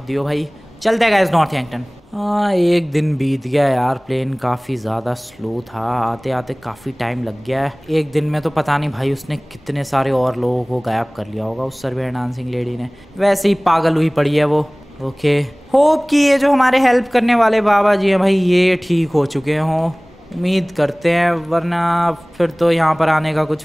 दियो भाई। चलते हैं गैस नॉर्थ यंगटन हाँ एक दिन बीत गया यार प्लेन काफ़ी ज़्यादा स्लो था आते आते काफ़ी टाइम लग गया है। एक दिन में तो पता नहीं भाई उसने कितने सारे और लोगों को गायब कर लिया होगा, उस सर्वे डांसिंग लेडी ने। वैसे ही पागल हुई पड़ी है वो। ओके होप कि ये जो हमारे हेल्प करने वाले बाबा जी हैं भाई, ये ठीक हो चुके हों। उम्मीद करते हैं, वरना फिर तो यहाँ पर आने का कुछ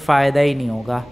फ़ायदा ही नहीं होगा।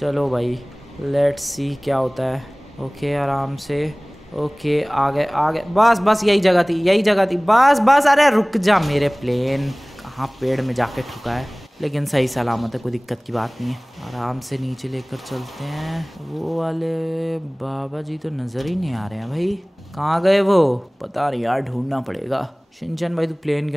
चलो भाई लेट्स सी क्या होता है। ओके आराम से। ओके, आ गए आ गए। बस बस यही जगह थी, यही जगह थी। बस बस, अरे रुक जा मेरे प्लेन कहाँ पेड़ में जाके ठुका है? लेकिन सही सलामत है, कोई दिक्कत की बात नहीं है। आराम से नीचे लेकर चलते हैं। वो वाले बाबा जी तो नज़र ही नहीं आ रहे हैं भाई। कहाँ गए वो? पता नहीं यार, ढूंढना पड़ेगा। शिनचैन भाई तू प्लेन के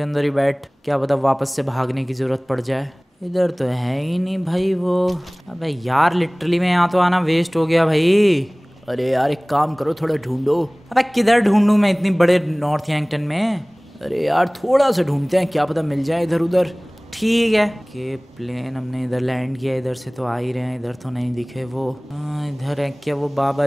अंदर ही बैठ। क्या पता वापस से भागने की ज़रूरत पड़ जाए। इधर तो है ही नहीं भाई वो। अबे यार लिटरली में यहाँ तो आना वेस्ट हो गया भाई। अरे यार एक काम करो थोड़ा ढूंढो। अबे किधर ढूंढूं मैं इतनी बड़े नॉर्थ यंगटन में? अरे यार थोड़ा सा ढूंढते हैं क्या पता मिल जाए इधर उधर। ठीक है। कि प्लेन हमने इधर लैंड किया इधर से तो आ ही रहे हैं इधर तो नहीं दिखे वो। हाँ, इधर है क्या वो बाबा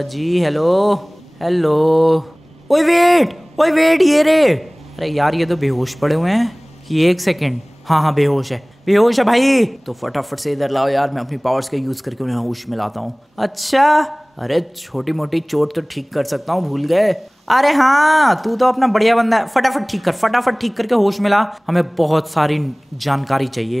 जी हेलो? हेलो? ओए वेट ओए वेट ये रे। अरे यार ये तो बेहोश पड़े हुए हैं। कि एक सेकंड। हाँ हाँ बेहोश है। बेहोश है भाई। तो फटाफट से इधर लाओ यार मैं अपनी पावर्स का यूज़ करके उन्हें होश में लाता हूँ। अच्छा। अरे छोटी मोटी चोट तो ठीक कर सकता हूँ, भूल गए। अरे हाँ तू तो अपना बढ़िया बंदा है। फटाफट ठीक कर, फटाफट ठीक करके होश मिला। हमें बहुत सारी जानकारी चाहिए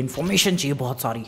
इन्फॉर्मेशन चाहिए बहुत सारी।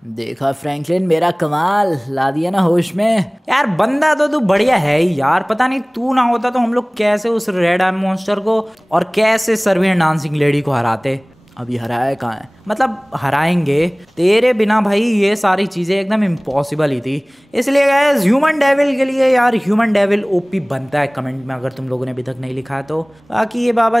देखा फ्रैंकलिन, मेरा कमाल, ला दिया ना होश में। यार, बंदा तो तू बढ़िया है ही यार। पता नहीं तू ना होता तो हम लोग कैसे उस रेड आई मॉन्स्टर को और कैसे सर्वियर डांसिंग लेडी को हराते। अभी हराया कहाँ है? मतलब हराएँगे। तेरे बिना भाई ये सारी चीज़ें एकदम इम्पॉसिबल ही थी। इसलिए गैस ह्यूमन डेविल के लिए यार ह्यूमन डेविल ओपी बनता है कमेंट में, अगर तुम लोगों ने अभी तक नहीं लिखा तो। बाकी ये बाबा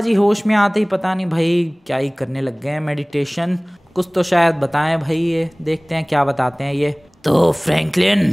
जी होश में आते ही पता नहीं भाई क्या ही करने लग गए हैं मेडिटेशन कुछ तो शायद बताएँ भाई ये, देखते हैं क्या बताते हैं ये। तो फ्रैंकलिन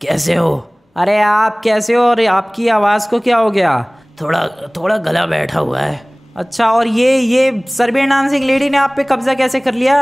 कैसे हो? अरे आप कैसे हो और आपकी आवाज़ को क्या हो गया? थोड़ा थोड़ा गला बैठा हुआ है। अच्छा और ये ये सर्वे डांसिंग लेडी ने आप पे कब्जा कैसे कर लिया?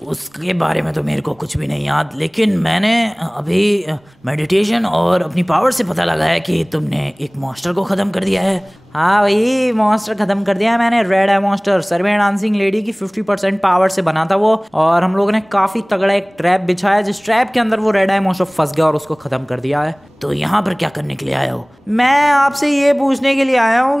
उसके बारे में तो मेरे को कुछ भी नहीं याद, लेकिन मैंने अभी मेडिटेशन और अपनी पावर से पता लगाया कि तुमने एक मास्टर को ख़त्म कर दिया है। हाँ भाई मॉन्स्टर खत्म कर दिया मैंने। रेड आई मॉन्स्टर सर्वे डांसिंग लेडी की 50 परसेंट पावर से बना था वो। और हम लोगों ने काफ़ी तगड़ा एक ट्रैप बिछाया जिस ट्रैप के अंदर वो रेड आई मॉन्स्टर फंस गया और उसको खत्म कर दिया है। तो यहाँ पर क्या करने के लिए आया हो? मैं आपसे ये पूछने के लिए आया हूँ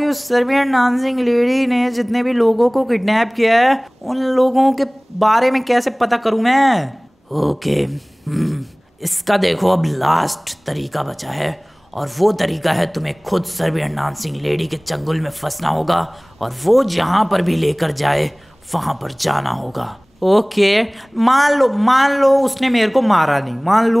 कि उस सर्बियन डांसिंग लेडी ने जितने भी लोगों को किडनैप किया है उन लोगों के बारे में कैसे पता करूँ मैं? ओके हम्म, इसका देखो अब लास्ट तरीका बचा है। और वो तरीका है तुम्हें खुद सर्बियन डांसिंग लेडी के चंगुल में फंसना होगा और वो जहाँ पर भी लेकर जाए वहाँ पर जाना होगा। ओके मान लो मान लो उसने मेरे को मारा नहीं। मान लो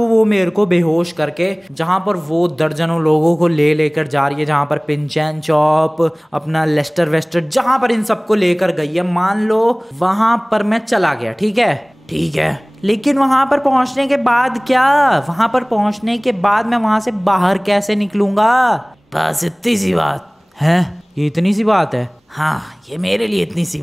वो मेरे को बेहोश करके जहाँ पर वो दर्जनों लोगों को ले लेकर जा रही है जहाँ पर पिंचैन चौप अपना लेस्टर वेस्टर जहाँ पर इन सबको लेकर गई है मान लो वहाँ पर मैं चला गया ठीक है? ठीक है। लेकिन वहाँ पर पहुँचने के बाद क्या? वहाँ पर पहुँचने के बाद मैं वहाँ से बाहर कैसे निकलूँगा? बस इतनी सी बात। है? ये इतनी सी बात है? हाँ ये मेरे लिए इतनी सी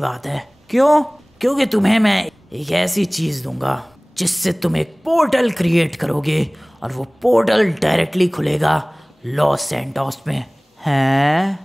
बात है। क्यों? क्योंकि तुम्हें मैं एक ऐसी चीज़ दूँगा जिससे तुम एक पोर्टल क्रिएट करोगे और वो पोर्टल डायरेक्टली खुलेगा लॉस सेंटोस में। है? आ,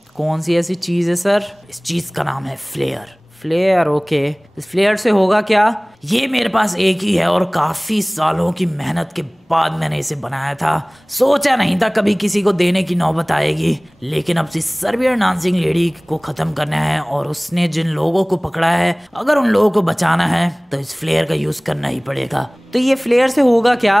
कौन सी ऐसी चीज़ है सर? इस चीज़ का नाम है फ्लेयर। Flare okay. इस फ्लेयर से होगा क्या? ये मेरे पास एक ही है और काफ़ी सालों की मेहनत के बाद मैंने इसे बनाया था। सोचा नहीं था कभी किसी को देने की नौबत आएगी, लेकिन अब इस सर्बियर डांसिंग लेडी को ख़त्म करना है और उसने जिन लोगों को पकड़ा है, अगर उन लोगों को बचाना है तो इस फ्लेयर का यूज़ करना ही पड़ेगा। तो ये फ्लेयर से होगा क्या?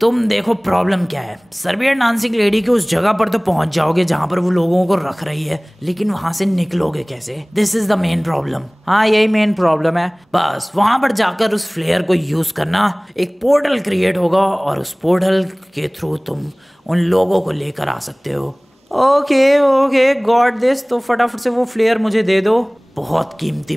तुम देखो प्रॉब्लम क्या है। सर्बियर डांसिंग लेडी की उस जगह पर तो पहुँच जाओगे जहाँ पर वो लोगों को रख रही है, लेकिन वहाँ से निकलोगे कैसे? This is the main problem हाँ यही मेन प्रॉब्लम है। बस, वहाँ पर जाकर उस फ्लेयर को यूज़ करना एक पोर्टल क्रिएट होगा और उस पोर्टल के थ्रू तुम उन लोगों को लेकर आ सकते हो। Okay okay god this. तो फटाफट से वो फ्लेयर मुझे दे दो। बहुत कीमती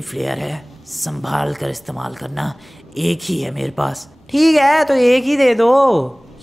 फ्लेयर है। संभाल कर इस्तेमाल करना एक ही है मेरे पास। ठीक है तो एक ही दे दो।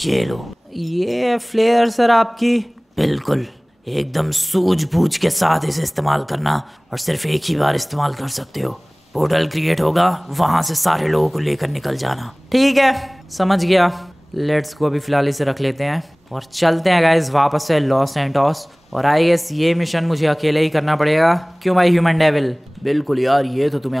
ये लो। ये फ्लेयर सर आपकी। बिल्कुल। एकदम सूझबूझ के साथ इसे इस्तेमाल करना और सिर्फ़ एक ही बार इस्तेमाल कर सकते हो। पोर्टल क्रिएट होगा, वहाँ से सारे लोगों को लेकर निकल जाना। ठीक है? समझ गया। लेट्स को अभी फ़िलहाल इसे रख लेते हैं। और चलते हैं गाइज़ वापस से लॉस एंटॉस और आई गेस ये मिशन मुझे अकेले ही करना पड़ेगा। क्यों भाई ह्यूमन डेविल बिल्कुल यार, ये तो तुम्हें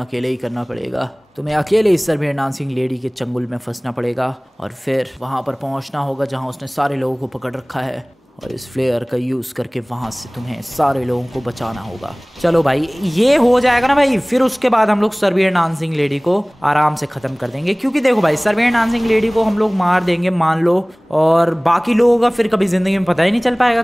अकेले ही करना पड़ेगा। तुम्हें अकेले इस सर्वियर डांसिंग लेडी के चंगुल में फंसना पड़ेगा। और फिर वहाँ पर पहुँचना होगा जहाँ उसने सारे लोगों को पकड़ रखा है। और इस फ्लेयर का यूज़ करके वहाँ से तुम्हें सारे लोगों को बचाना होगा। चलो भाई, ये हो जाएगा ना भाई, फिर उसके बाद हम लोग सर्वियर डांसिंग लेडी को आराम से ख़त्म कर देंगे। क्योंकि देखो भाई सर्वियर डांसिंग लेडी को हम लोग मार देंगे, मान लो, और बाकी लोगों का फिर कभी ज़िंदगी में पता ही नहीं चल पाएगा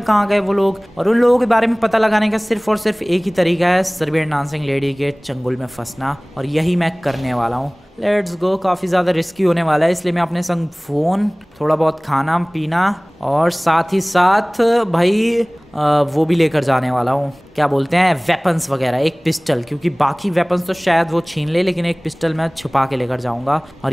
कहाँ गए वो लोग। और उन लोगों के बारे में पता लगाने का सिर्फ़ और सिर्फ़ एक ही तरीका है सर्वियर डांसिंग लेडी के चंगुल में फंसना। और यही मैं करने वाला हूँ। लेट्स गो काफ़ी ज़्यादा रिस्की होने वाला है इसलिए मैं अपने संग फ़ोन थोड़ा बहुत खाना पीना और साथ ही साथ भाई आ, वो भी लेकर जाने वाला हूँ। क्या बोलते हैं? वेपन्स वगैरह एक पिस्टल क्योंकि बाकी वेपन्स तो शायद वो छीन ले लेकिन एक पिस्टल मैं छुपा के लेकर जाऊँगा और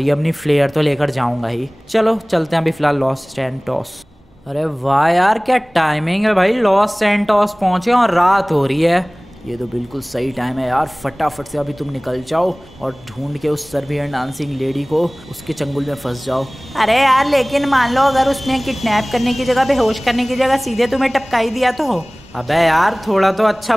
ये अपनी फ्लेयर तो लेकर जाऊँगा ही। चलो चलते हैं अभी फ़िलहाल लॉस टॉस अरे वाह यार क्या टाइमिंग है भाई। लॉस टॉस पहुँचे और रात हो रही है। ये तो बिल्कुल सही टाइम है यार। फटाफट से अभी तुम निकल जाओ और ढूंढ के उस सर्बियन डांसिंग लेडी को उसके चंगुल में फंस जाओ। अरे यार लेकिन मान लो अगर उसने किडनैप करने की जगह बेहोश करने की जगह सीधे तुम्हें टपकाई दिया तो? अबे यार थोड़ा तो अच्छा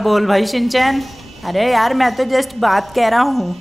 बोल भाई सिंचैन। अरे यार मैं तो जस्ट बात कह रहा हूँ।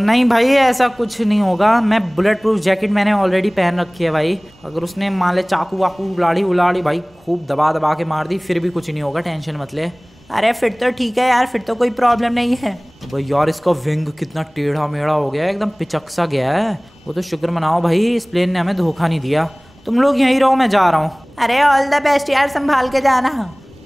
नहीं भाई ऐसा कुछ नहीं होगा। मैं बुलेट प्रूफ जैकेट मैंने ऑलरेडी पहन रखी है भाई। अगर उसने मान ले चाकू वाकू उलाड़ी उलाड़ी भाई खूब दबा दबा के मार दी फिर भी कुछ नहीं होगा टेंशन मत ले। अरे फिर तो ठीक है यार फिर तो कोई प्रॉब्लम नहीं है। भाई यार इसका विंग कितना टेढ़ा मेढ़ा हो गया है एकदम पिचक सा गया है। वो तो शुक्र मनाओ भाई इस प्लेन ने हमें धोखा नहीं दिया। तुम लोग यहीं रहो मैं जा रहा हूँ। अरे ऑल द बेस्ट यार संभाल के जाना।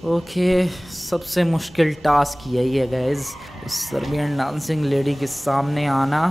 ओके सबसे मुश्किल टास्क यही है गैज सर्बियन डांसिंग लेडी के सामने आना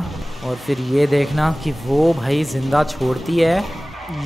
और फिर ये देखना कि वो भाई ज़िंदा छोड़ती है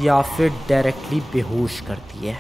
या फिर डायरेक्टली बेहोश करती है।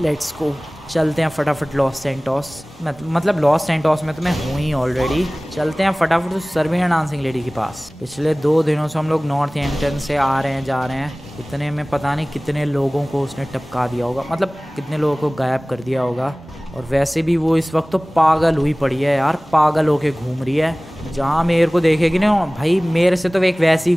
लेट्स गो चलते हैं फटाफट लॉस सेंटॉस मतलब लॉस सेंटॉस में तो मैं हूँ ही ऑलरेडी चलते हैं फटाफट उस सर्बियन डांसिंग लेडी के पास. पिछले दो दिनों से हम लोग नॉर्थ एंटन से आ रहे हैं, जा रहे हैं. इतने में पता नहीं कितने लोगों को उसने टपका दिया होगा. मतलब कितने लोगों को गायब कर दिया होगा. और वैसे भी वो इस वक्त तो पागल हुई पड़ी है यार. पागल होके घूम रही है. जहाँ मेरे को देखेगी ना, भाई मेरे से तो एक वैसे ही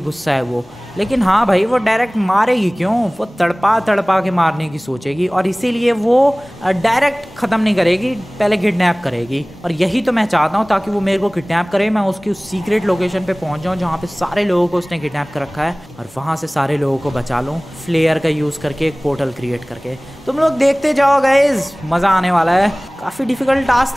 गुस्सा है वो। लेकिन हाँ भाई, वो डायरेक्ट मारेगी क्यों? वो तड़पा तड़पा के मारने की सोचेगी और इसीलिए वो डायरेक्ट ख़त्म नहीं करेगी, पहले किडनैप करेगी। और यही तो मैं चाहता हूँ ताकि वो मेरे को किडनैप करे, मैं उसकी उस सीक्रेट लोकेशन पे पहुँच जाऊँ जहाँ पे सारे लोगों को उसने किडनैप कर रखा है और वहाँ से सारे लोगों को बचा लूँ फ्लेयर का यूज़ करके, एक पोर्टल क्रिएट करके। तुम लोग देखते जाओ गाइज़ मज़ा आने वाला है। काफ़ी डिफ़िकल्ट टास्क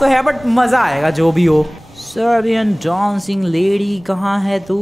तो है बट मज़ा आएगा, जो भी हो। सर्बियन डांसिंग लेडी कहाँ है तू?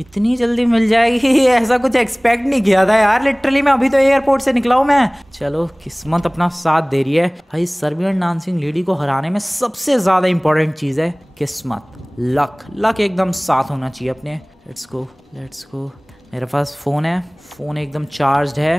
इतनी जल्दी मिल जाएगी? ऐसा कुछ एक्सपेक्ट नहीं किया था यार। लिटरली मैं अभी तो एयरपोर्ट से निकला हूँ मैं। चलो, किस्मत अपना साथ दे रही है। भाई सर्बियन डांसिंग लेडी को हराने में सबसे ज़्यादा इंपॉर्टेंट चीज़ है किस्मत। लक लक एकदम साथ होना चाहिए अपने। लेट्स गो लेट्स गो मेरे पास फ़ोन है। फ़ोन एकदम चार्ज है।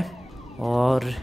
और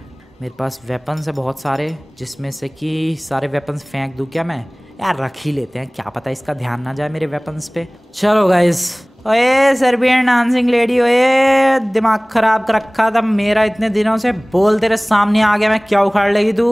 मेरे पास वेपन्स है बहुत सारे जिसमें से कि सारे वेपन्स फेंक दूँ क्या मैं? यार रख ही लेते हैं क्या पता इसका ध्यान ना जाए मेरे वेपन्स पे। चलो गाइस ओए सर्बियन डांसिंग लेडी ओए दिमाग खराब कर रखा था मेरा इतने दिनों से बोल तेरे सामने आ गया मैं क्या उखाड़ लेगी तू?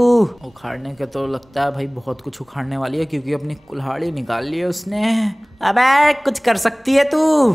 उखाड़ने के तो लगता है भाई बहुत कुछ उखाड़ने वाली है क्योंकि अपनी कुल्हाड़ी निकाल ली है उसने। अबे कुछ कर सकती है तू?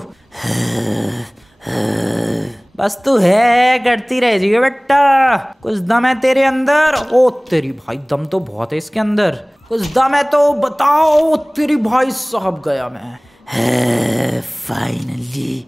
बस तू है करती रह जी बेटा। कुछ दम है तेरे अंदर। ओ, तेरी भाई, दम तो बहुत है इसके अंदर। कुछ दम है तो बताओ, तेरी भाई साहब गया मैं। फाइनली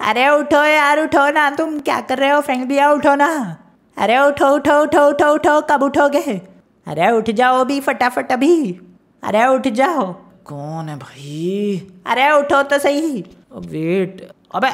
अरे उठो यार, उठो ना। तुम क्या कर रहे हो? फ्रेंड भैया उठो ना। अरे उठो उठो उठो उठो उठो। कब उठोगे? अरे उठ जाओ अभी फटाफट अभी। अरे उठ जाओ। कौन है भाई? अरे उठो तो सही। वेट अबे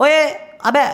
ओए अबे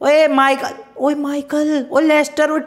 ओए माइकल ओए माइकल ओ लेस्टर ओ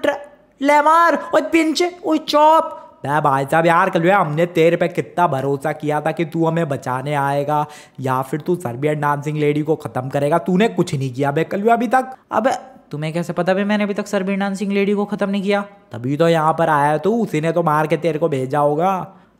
लेमार ओ पिंच ओ चॉप। भाई साहब यार कल हमने तेरे पे कितना भरोसा किया था कि तू हमें बचाने आएगा या फिर तू सर्बियन डांसिंग लेडी को खत्म करेगा। तूने कुछ नहीं किया बे कल अभी तक। अब तुम्हें कैसे पता भी मैंने अभी तक सर्बियन डांसिंग लेडी को ख़त्म नहीं किया? तभी तो यहाँ पर आया तू उसी ने तो मार के तेरे को भेजा होगा।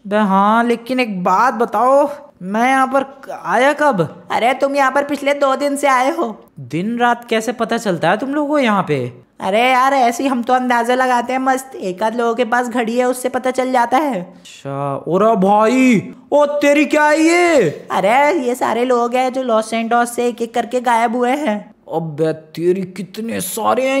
बे हाँ लेकिन एक बात बताओ मैं यहाँ पर आया कब? अरे तुम यहाँ पर पिछले दो दिन से आए हो। दिन रात कैसे पता चलता है तुम लोगों को यहाँ पे? अरे यार ऐसी हम तो अंदाज़ा लगाते हैं मस्त। एक आध लोगों के पास घड़ी है उससे पता चल जाता है। अच्छा भाई ओ तेरी क्या है ये? अरे ये सारे लोग हैं जो लॉस एंडोस से एक एक करके गायब हुए हैं। अब तेरी कितने सारे हैं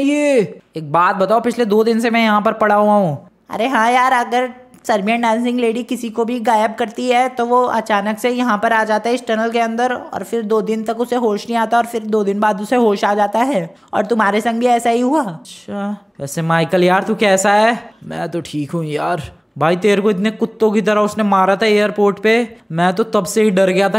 ये? एक बात बताओ पिछले दो दिन से मैं यहाँ पर पड़ा हुआ हूँ। अरे हाँ यार अगर सर्बियन डांसिंग लेडी किसी को भी गायब करती है तो वो अचानक से यहाँ पर आ जाता है इस टनल के अंदर और फिर दो दिन तक उसे होश नहीं आता और फिर दो दिन बाद उसे होश आ जाता है। और तुम्हारे संग भी ऐसा ही हुआ? अच्छा वैसे माइकल यार तू कैसा है? मैं तो ठीक हूँ यार। भाई, तेरे को इतने कुत्तों की तरह उसने मारा था एयरपोर्ट पे। मैं तो तब से ही डर गया था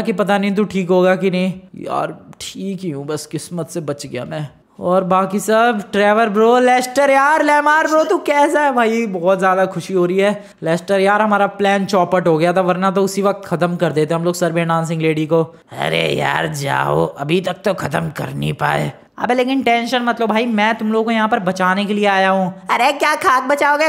कि पता नहीं तू ठीक होगा कि नहीं। यार, ठीक ही हूँ, बस किस्मत से बच गया मैं। और बाकी सब, ट्रेवर ब्रो, लेस्टर यार, लेमार ब्रो, तू कैसा है भाई? बहुत ज़्यादा खुशी हो रही है। लेस्टर यार, हमारा प्लान चौपट हो गया था, वरना तो उसी वक्त ख़त्म कर देते हम लोग सरबे डांसिंग लेडी को। अरे यार, जाओ, अभी तक तो खत्म कर नहीं पाए। अबे लेकिन टेंशन मत लो भाई, मैं तुम लोगों को यहाँ पर बचाने के लिए आया हूँ। अरे क्या खाक बचाओगे?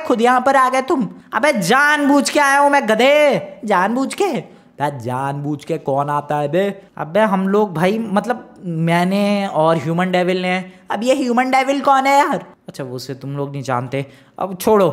खुद यहाँ पर आ गए तुम। अबे जान बूझ के आया हूँ मैं, गधे जान बूझ के। जान बूझ के कौन आता है बे? अबे, हम लोग भाई मतलब मैंने और ह्यूमन डेविल ने। अब ये ह्यूमन डेविल कौन है यार? अच्छा वो से तुम लोग नहीं जानते। अब छोड़ो।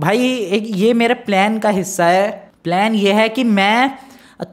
भाई, एक ये मेरे प्लान का हिस्सा है। प्लान ये है कि मैं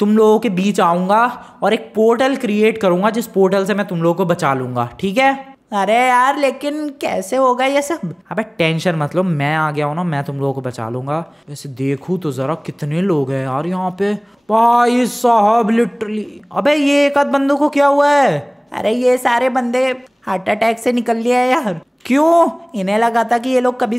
तुम लोगों के बीच आऊँगा और एक पोर्टल क्रिएट करूँगा, जिस पोर्टल से मैं तुम लोगों को बचा लूँगा। ठीक है? अरे यार लेकिन कैसे होगा ये सब? अबे टेंशन मत लो मैं आ गया हूँ ना मैं तुम लोगों को बचा लूँगा। वैसे देखूँ तो जरा कितने लोग हैं यार यहाँ पे। भाई साहब लिटरली अबे ये एक आध बंदों को क्या हुआ है? अरे ये सारे बंदे हार्ट अटैक से निकल लिया है यार। क्यों? इन्हें लगा था कि ये लोग कभी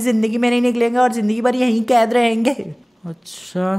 ज़िंदगी में नहीं निकलेंगे और ज़िंदगी भर यहीं कैद रहेंगे। अच्छा।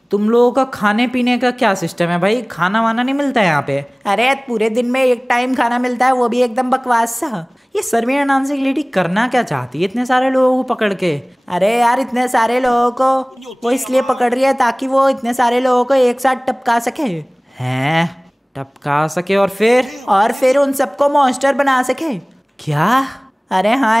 तुम लोगों का खाने पीने का क्या सिस्टम है भाई? खाना वाना नहीं मिलता है यहाँ पे? अरे पूरे दिन में एक टाइम खाना मिलता है वो भी एकदम बकवास सा। ये सर्विया नाम से लेडी करना क्या चाहती है इतने सारे लोगों को पकड़ के? अरे यार इतने सारे लोगों को वो इसलिए पकड़ रही है ताकि वो इतने सारे लोगों को एक साथ टपका सके। हैं? टपका सके और फिर? और फिर उन सबको मॉन्स्टर बना सके। क्या? अरे हाँ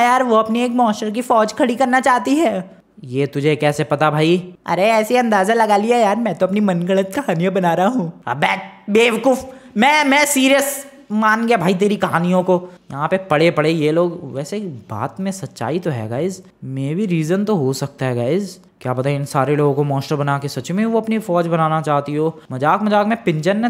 यार वो अपनी एक मॉन्स्टर की फौज खड़ी करना चाहती है। ये तुझे कैसे पता भाई? अरे ऐसे अंदाज़ा लगा लिया यार मैं तो अपनी मनगढ़ंत कहानियाँ बना रहा हूँ। अबे बेवकूफ़। मैं मैं सीरियस मान गया भाई तेरी कहानियों को। यहाँ पे पड़े पड़े ये लोग वैसे बात में सच्चाई तो है गाइज़ मे भी रीज़न तो हो सकता है गाइज़ क्या पता इन सारे लोगों को मॉन्स्टर बना के सच में वो अपनी फौज बनाना चाहती हो। मज़ाक मज़ाक में पिंजन ने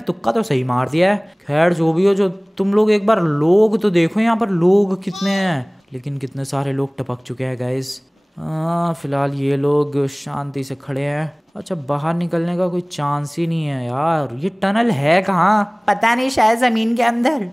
तुक्का तो सही मार दिया है। खैर जो भी हो जो तुम लोग एक बार लोग तो देखो यहाँ पर लोग कितने हैं। लेकिन कितने सारे लोग टपक चुके हैं गाइज़ हाँ, फ़िलहाल ये लोग शांति से खड़े हैं। अच्छा बाहर निकलने का कोई चांस ही नहीं है यार। ये टनल है कहाँ? पता नहीं शायद ज़मीन के अंदर।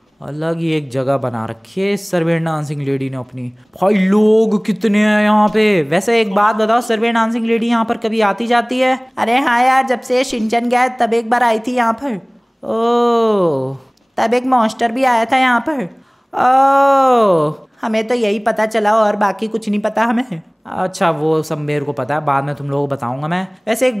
अलग ही एक जगह बना रखी है सरवेर डांसिंग लेडी ने अपनी। भाई लोग कितने हैं यहाँ पे? वैसे एक बात बताओ सरवेर डांसिंग लेडी यहाँ पर कभी आती जाती है? अरे हाँ यार जब से शिंचन गया तब एक बार आई थी यहाँ पर। ओ तब एक मॉन्स्टर भी आया था यहाँ पर। ओ हमें तो यही पता चला और बाकी कुछ नहीं पता हमें। अच्छा वो सब मेरे को पता है बाद में तुम लोग को बताऊँगा मैं। वैसे एक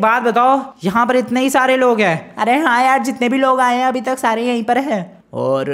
बात बताओ यहाँ पर इतने ही सारे लोग हैं। अरे हाँ यार जितने भी लोग आए हैं अभी तक सारे यहीं पर हैं। और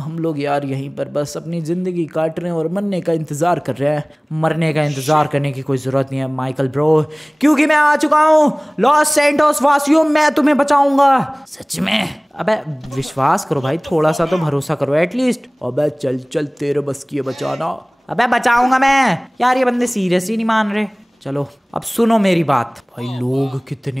हम लोग यार यहीं पर बस अपनी ज़िंदगी काट रहे हैं और मरने का इंतज़ार कर रहे हैं। मरने का इंतज़ार करने की कोई ज़रूरत नहीं है, माइकल ब्रो। क्योंकि मैं आ चुका हूँ लॉस सेंटोस वासियों, मैं तुम्हें बचाऊँगा। सच में? अबे, विश्वास करो भाई थोड़ा सा तो भरोसा करो एटलीस्ट अबे, चल चल, तेरे बस की बचाना। अबे, बचाऊँगा मैं। यार, ये बंदे सीरियस ही नहीं मान रहे। चलो, अब सुनो मेरी बात। भाई, लोग कितने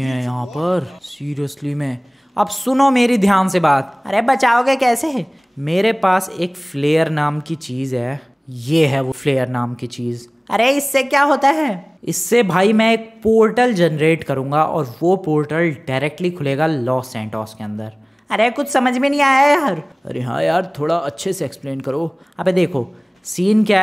हैं यहाँ पर? सीरियसली में। अब सुनो मेरी ध्यान से बात। अरे बचाओगे कैसे? मेरे पास एक फ्लेयर नाम की चीज़ है। ये है वो फ्लेयर नाम की चीज़। अरे इससे क्या होता है? इससे भाई मैं एक पोर्टल जनरेट करूँगा और वो पोर्टल डायरेक्टली खुलेगा लॉस सेंटोस के अंदर। अरे कुछ समझ में नहीं आया यार। अरे हाँ यार थोड़ा अच्छे से एक्सप्लेन करो। अबे देखो सीन क्या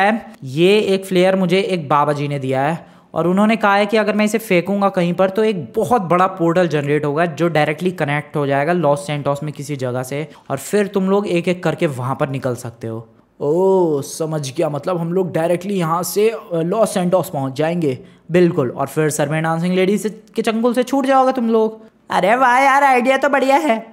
है? ये एक फ्लेयर मुझे एक बाबा जी ने दिया है। और उन्होंने कहा है कि अगर मैं इसे फेंकूँगा कहीं पर तो एक बहुत बड़ा पोर्टल जनरेट होगा जो डायरेक्टली कनेक्ट हो जाएगा लॉस सेंटोस में किसी जगह से और फिर तुम लोग एक एक करके वहाँ पर निकल सकते हो। ओ समझ गया। मतलब हम लोग डायरेक्टली यहाँ से लॉस सेंटोस पहुँच जाएँगे। बिल्कुल। और फिर सरमे डांसिंग लेडी से के चंगुल से छूट जाओगे तुम लोग। अरे वाह यार आइडिया तो बढ़िया है।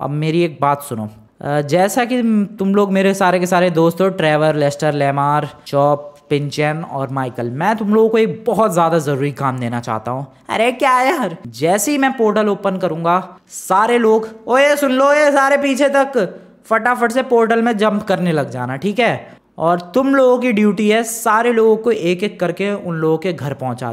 अब मेरी एक बात सुनो। जैसा कि तुम लोग मेरे सारे के सारे दोस्त हो ट्रेवर लेस्टर लेमार चॉप पिंचन और माइकल। मैं तुम लोगों को एक बहुत ज़्यादा ज़रूरी काम देना चाहता हूँ। अरे क्या यार? जैसे ही मैं पोर्टल ओपन करूँगा सारे लोग ओए सुन लो ये सारे पीछे तक। फटाफट से पोर्टल में जंप करने लग जाना ठीक है? और तुम लोगों की ड्यूटी है सारे लोगों को एक एक करके उन लोगों के घर पहुँचा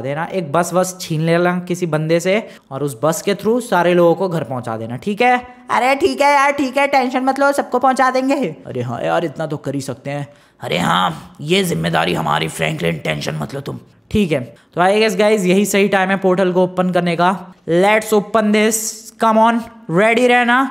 देना। एक बस बस छीन लेना किसी बंदे से और उस बस के थ्रू सारे लोगों को घर पहुँचा देना ठीक है? अरे ठीक है यार ठीक है टेंशन मत लो सबको पहुँचा देंगे। अरे हाँ यार इतना तो कर ही सकते हैं। अरे हाँ ये ज़िम्मेदारी हमारी फ्रैंकलिन टेंशन मत लो तुम। ठीक है तो आई गेस गाइज़ यही सही टाइम है पोर्टल को ओपन करने का। Let's open this come on ready रहना।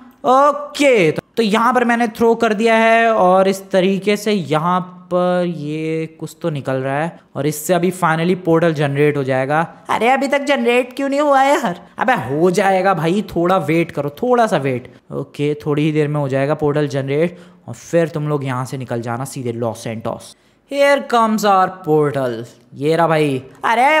ओके तो यहाँ पर मैंने थ्रो कर दिया है और इस तरीके से यहाँ पर ये कुछ तो निकल रहा है और इससे अभी फाइनली पोर्टल जनरेट हो जाएगा। अरे अभी तक जनरेट क्यों नहीं हुआ यार? अबे हो जाएगा भाई, थोड़ा वेट करो, थोड़ा सा वेट ओके थोड़ी ही देर में हो जाएगा पोर्टल जनरेट और फिर तुम लोग यहाँ से निकल जाना सीधे Los Santos here comes our portal ये रहा भाई। अरे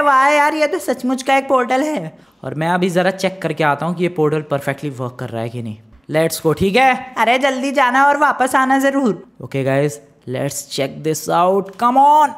वाह यार, ये तो सचमुच का एक पोर्टल है। और मैं अभी ज़रा चेक करके आता हूँ कि ये पोर्टल परफेक्टली वर्क कर रहा है कि नहीं। लेट्स गो ठीक है? अरे जल्दी जाना और वापस आना ज़रूर। Okay guys let's check this out come on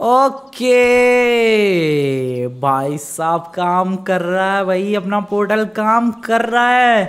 okay भाई साहब काम कर रहा है भाई अपना पोर्टल काम कर रहा है।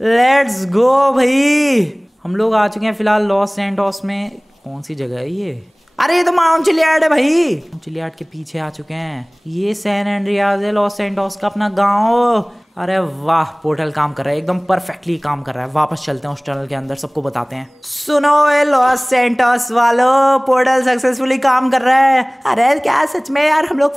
लेट्स गो भाई। हम लोग आ चुके हैं फ़िलहाल लॉस एंटॉस में। कौन सी जगह है ये? अरे ये तो माउंट चिलियार्ड है भाई। माउंट चिलियार्ड के पीछे आ चुके हैं। ये सैन एंड्रियाज है लॉस एंटॉस का अपना गाँव। अरे वाह, पोर्टल काम कर रहा है, एकदम परफेक्टली काम कर रहा है। वापस चलते हैं उस टनल के अंदर, सबको बताते हैं। सुनो लॉस सेंटोस वालों, पोर्टल सक्सेसफुली काम कर रहा है। अरे, क्या सच में यार, हम लोग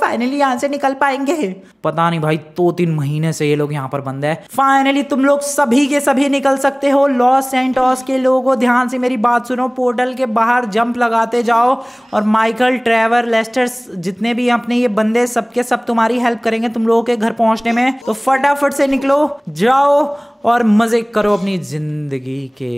फाइनली यहाँ से निकल पाएँगे? पता नहीं भाई दो तो तीन महीने से ये लोग यहाँ पर बंद है। फाइनली तुम लोग सभी के सभी निकल सकते हो। लॉस सेंटोस के लोगों, ध्यान से मेरी बात सुनो, पोर्टल के बाहर जंप लगाते जाओ। और माइकल ट्रेवर लेस्टर जितने भी अपने ये बंदे, सबके सब तुम्हारी हेल्प करेंगे, तुम लोगों के घर पहुँचने में। तो फटाफट से निकलो, जाओ और मज़े करो अपनी ज़िंदगी के।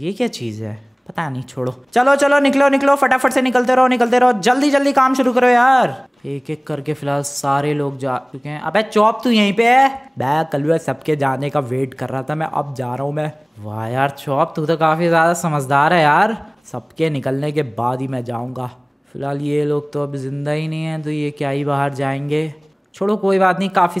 ये क्या चीज़ है? पता नहीं, छोड़ो। चलो चलो, निकलो निकलो, फटाफट से निकलते रहो निकलते रहो। जल्दी जल्दी काम शुरू करो यार। एक एक करके फ़िलहाल सारे लोग जा चुके हैं। अबे, चौप तू यहीं पे है? मैं कल सबके जाने का वेट कर रहा था, मैं अब जा रहा हूँ मैं। वाह यार, चौप, तू तो काफ़ी ज़्यादा समझदार है यार। सबके निकलने के बाद ही मैं जाऊँगा। फ़िलहाल ये लोग तो अब ज़िंदा ही नहीं है तो ये क्या ही बाहर जाएँगे? छोड़ो कोई बात नहीं काफ़ी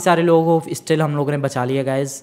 सारे लोगों को स्टिल हम लोगों ने बचा लिया गाइज़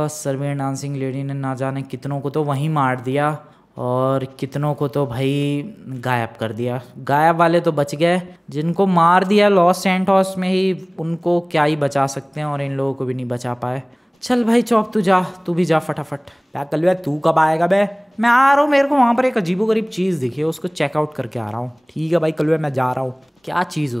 सरवीर डांसिंग लेडी ने ना जाने कितनों को तो वहीं मार दिया और कितनों को तो भाई गायब कर दिया। गायब वाले तो बच गए। जिनको मार दिया लॉस सेंट में ही उनको क्या ही बचा सकते हैं और इन लोगों को भी नहीं बचा पाए। चल भाई चौप तू जा तू भी जा फटाफट। क्या कल भाई तू कब आएगा बे? मैं आ रहा हूँ मेरे को वहाँ पर एक अजीबो गरीब चीज़ दिखी है उसको चेकआउट करके आ रहा हूँ। ठीक है भाई कल मैं जा रहा हूँ। क्या चीज़ हो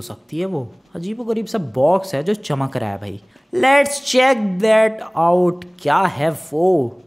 सकती है वो? अजीबो गरीब सा बॉक्स है जो चमक रहा है भाई। लेट्स चेक दैट आउट क्या है वो?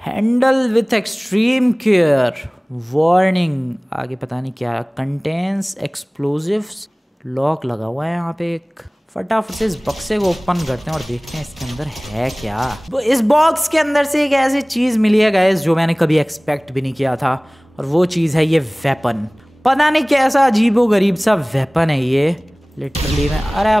Handle with extreme care warning आगे पता नहीं क्या कंटेंस एक्सप्लोजिव्स लॉक लगा हुआ है यहाँ पे एक। फटाफट से इस बक्से को ओपन करते हैं और देखते हैं इसके अंदर है क्या। वो इस बॉक्स के अंदर से एक ऐसी चीज़ मिली है गैस जो मैंने कभी एक्सपेक्ट भी नहीं किया था। और वो चीज़ है ये वेपन पता नहीं कैसा अजीबो गरीब सा वेपन है ये। लिटरली में अरे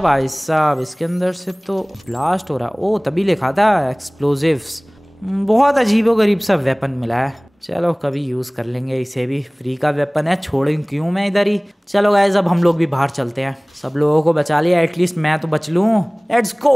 भाई साहब, इसके अंदर से तो ब्लास्ट हो रहा ओ तभी लिखा था एक्सप्लोजिव्स बहुत अजीबो गरीब सा वेपन मिला है। चलो, कभी यूज़ कर लेंगे इसे भी। फ्री का वेपन है, छोड़ें क्यों मैं इधर ही? चलो गाइज़ अब हम लोग भी बाहर चलते हैं। सब लोगों को बचा लिया एटलीस्ट मैं तो बच लूँ। लेट्स गो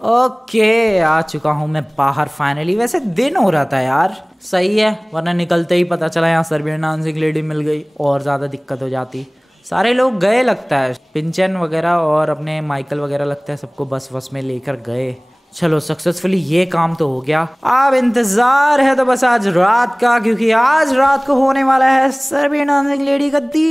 ओके आ चुका हूँ मैं बाहर फाइनली वैसे दिन हो रहा था यार। सही है, वरना निकलते ही पता चला यहाँ सर्बियन डांसिंग लेडी मिल गई और ज़्यादा दिक्कत हो जाती। सारे लोग गए लगता है। पिंचन वगैरह और अपने माइकल वगैरह लगता है, सबको बस बस में लेकर गए। चलो सक्सेसफुली ये काम तो हो गया। अब इंतज़ार है तो बस आज रात का, क्योंकि आज रात को होने वाला है सर्बियन डांसिंग लेडी का दी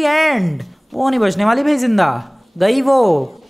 एंड वो नहीं बचने वाली भाई ज़िंदा। गई वो।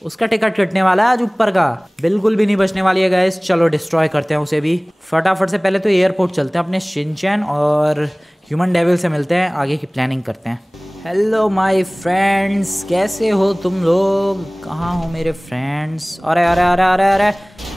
उसका टिकट कटने वाला है आज ऊपर का। बिल्कुल भी नहीं बचने वाली है गैस चलो डिस्ट्रॉय करते हैं उसे भी। फटाफट से पहले तो एयरपोर्ट चलते हैं अपने शिनचैन और ह्यूमन डेविल से मिलते हैं। आगे की प्लानिंग करते हैं। हेलो माय फ्रेंड्स कैसे हो तुम लोग? कहाँ हो मेरे फ्रेंड्स अरे अरे अरे अरे अरे।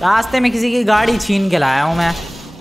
रास्ते में किसी की गाड़ी छीन के लाया हूँ मैं।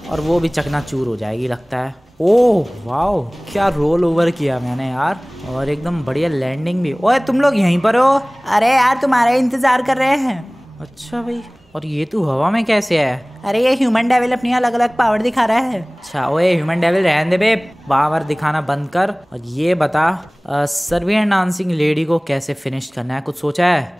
और वो भी चकना चूर हो जाएगी, लगता है। ओह वाओ क्या रोल ओवर किया मैंने यार। और एकदम बढ़िया लैंडिंग भी। ओए तुम लोग यहीं पर हो? अरे यार तुम्हारा इंतज़ार कर रहे हैं। अच्छा भाई और ये तू हवा में कैसे है? अरे ये ह्यूमन डेविल अपनी अलग अलग पावर दिखा रहा है। अच्छा ओए ह्यूमन डेविल रहने दे बे। पावर दिखाना बंद कर। और ये बता सर्वियन डांसिंग लेडी को कैसे फिनिश करना है? कुछ सोचा है?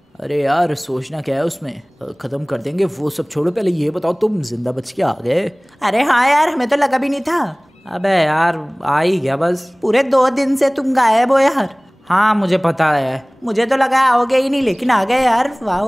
अरे यार सोचना क्या है उसमें? खत्म कर देंगे वो सब छोड़ो। पहले ये बताओ तुम ज़िंदा बच के आ गए? अरे हाँ यार हमें तो लगा भी नहीं था। अबे यार आ ही गया बस। पूरे दो दिन से तुम गायब हो यार। हाँ मुझे पता है। मुझे तो लगा आओगे ही नहीं लेकिन आ गए यार। वाह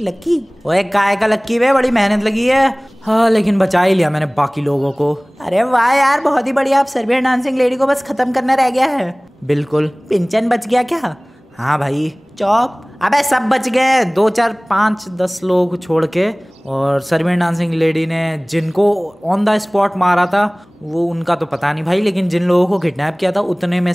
लक्की वो एक गाय का लक्की वे बड़ी मेहनत लगी है। हाँ लेकिन बचा ही लिया मैंने बाकी लोगों को। अरे वाह यार बहुत ही बढ़िया। आप सर्बियन डांसिंग लेडी को बस खत्म करना रह गया है। बिल्कुल। पिंचन बच गया क्या? हाँ भाई। चौप। अबे सब बच गए। दो चार पाँच दस लोग छोड़ के और सर्बियन डांसिंग लेडी ने जिनको ऑन द स्पॉट मारा था वो उनका तो पता नहीं भाई लेकिन जिन लोगों को किडनैप किया था उतने में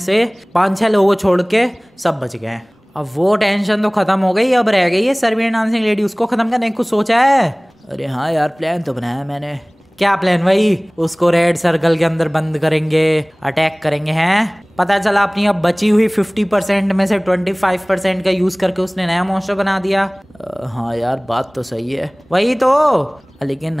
से पाँच छः लोगों छोड़ के सब बच गए अब वो टेंशन तो खत्म हो गई अब रह गई है सर्बियन डांसिंग लेडी उसको खत्म करने कुछ सोचा है? अरे हाँ यार प्लान तो बनाया मैंने। क्या प्लान भाई? उसको रेड सर्कल के अंदर बंद करेंगे अटैक करेंगे हैं? पता चला अपनी अब बची हुई 50 परसेंट में से 25 परसेंट का यूज़ करके उसने नया मॉन्स्टर बना दिया। अ, हाँ यार बात तो सही है। वही तो। लेकिन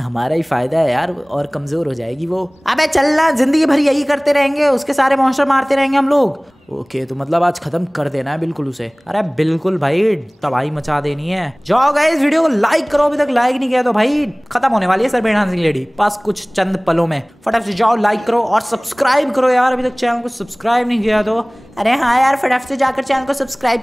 हमारा ही फ़ायदा है यार और कमज़ोर हो जाएगी वो। अबे चलना ज़िंदगी भर यही करते रहेंगे उसके सारे मॉन्स्टर मारते रहेंगे हम लोग। ओके तो मतलब आज खत्म कर देना है बिल्कुल उसे। अरे बिल्कुल भाई तबाही मचा देनी है। जाओ गए इस वीडियो को लाइक करो अभी तक लाइक नहीं किया तो भाई खत्म होने वाली है सर बेन सिंह लेडी पास कुछ चंद पलों में। फटाफट से जाओ लाइक करो और सब्सक्राइब करो यार अभी तक चैनल को सब्सक्राइब नहीं किया तो? अरे हाँ यार फटाफट से जाकर चैनल को सब्सक्राइब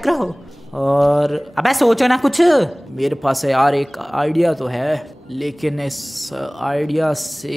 करो। और अबे सोचो ना कुछ। मेरे पास है यार एक आइडिया तो है लेकिन इस आइडिया से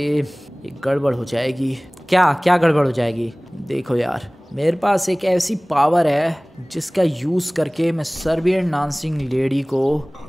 एक गड़बड़ हो जाएगी। क्या क्या गड़बड़ हो जाएगी? देखो यार मेरे पास एक ऐसी पावर है जिसका यूज़ करके मैं सर्बियन डांसिंग लेडी को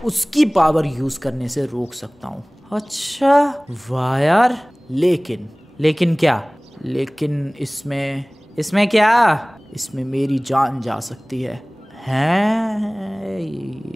उसकी पावर यूज़ करने से रोक सकता हूँ। अच्छा। वाह यार लेकिन लेकिन क्या? लेकिन इसमें इसमें क्या? इसमें मेरी जान जा सकती है। है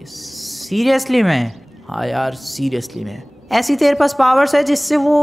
सीरियसली में? हाँ यार सीरियसली में। ऐसी तेरे पास पावर्स है जिससे वो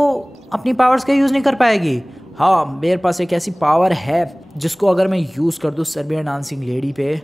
अपनी पावर्स का यूज़ नहीं कर पाएगी? हाँ मेरे पास एक ऐसी पावर है जिसको अगर मैं यूज़ कर दूँ सर्बियन डांसिंग लेडी पे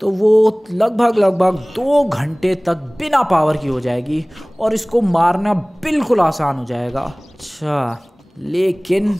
तो वो लगभग लगभग दो घंटे तक बिना पावर की हो जाएगी और इसको मारना बिल्कुल आसान हो जाएगा। अच्छा लेकिन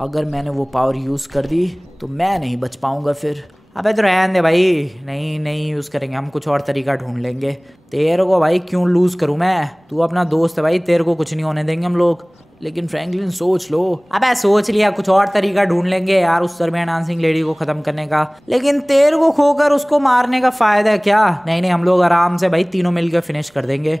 अगर मैंने वो पावर यूज़ कर दी तो मैं नहीं बच पाऊँगा फिर। अबे तो रहन दे भाई, नहीं नहीं यूज़ करेंगे, हम कुछ और तरीका ढूंढ लेंगे। तेरे को भाई क्यों लूज़ करूँ मैं? तू अपना दोस्त है भाई, तेरे को कुछ नहीं होने देंगे हम लोग। लेकिन फ्रैंकलिन सोच लो। अबे सोच लिया कुछ और तरीका ढूंढ लेंगे यार उस सरमिया डांसिंग लेडी को खत्म करने का। लेकिन तेर को खोकर उसको मारने का फ़ायदा है क्या? नहीं नहीं हम लोग आराम से भाई तीनों मिलकर फिनिश कर देंगे।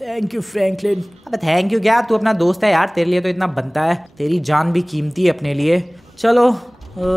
थैंक यू फ्रैंकलिन अबे थैंक यू क्या? तू अपना दोस्त है यार तेरे लिए तो इतना बनता है। तेरी जान भी कीमती है अपने लिए। चलो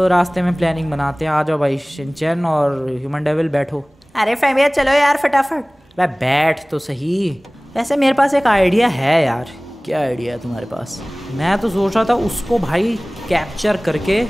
रास्ते में प्लानिंग बनाते हैं। आ जाओ भाई शिनचैन और ह्यूमन डेविल बैठो। अरे फैमिया चलो यार फटाफट। भाई बैठ तो सही। वैसे मेरे पास एक आइडिया है यार। क्या आइडिया है तुम्हारे पास? मैं तो सोच रहा था उसको भाई कैप्चर करके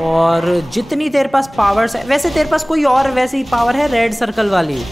और जितनी तेरे पास पावर्स है, वैसे तेरे पास कोई और वैसी पावर है रेड सर्कल वाली?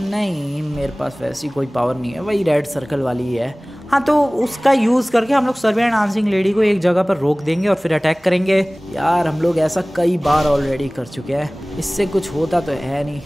नहीं, मेरे पास वैसी कोई पावर नहीं है, वही रेड सर्कल वाली ही है। हाँ तो उसका यूज़ करके हम लोग सर्वियन डांसिंग लेडी को एक जगह पर रोक देंगे और फिर अटैक करेंगे। यार, हम लोग ऐसा कई बार ऑलरेडी कर चुके हैं, इससे कुछ होता तो है नहीं।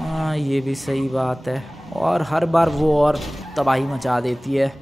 हाँ ये भी सही बात है, और हर बार वो और तबाही मचा देती है।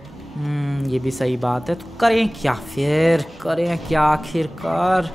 ये भी सही बात है। तो करें क्या फिर? करें क्या आखिरकार?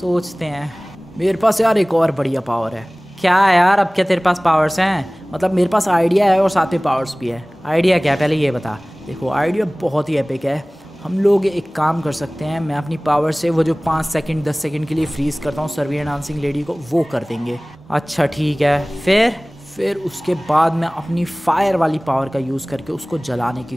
सोचते हैं। मेरे पास यार एक और बढ़िया पावर है। क्या यार? अब क्या तेरे पास पावर्स हैं? मतलब मेरे पास आइडिया है और साथ में पावर्स भी है। आइडिया क्या है? पहले ये बता। देखो आइडिया बहुत ही एपिक है। हम लोग एक काम कर सकते हैं। मैं अपनी पावर से वो जो पाँच सेकंड दस सेकंड के लिए फ्रीज करता हूँ सर्वियन डांसिंग लेडी को, वो कर देंगे। अच्छा ठीक है। फिर? फिर उसके बाद मैं अपनी फायर वाली पावर का यूज़ करके उसको जलाने की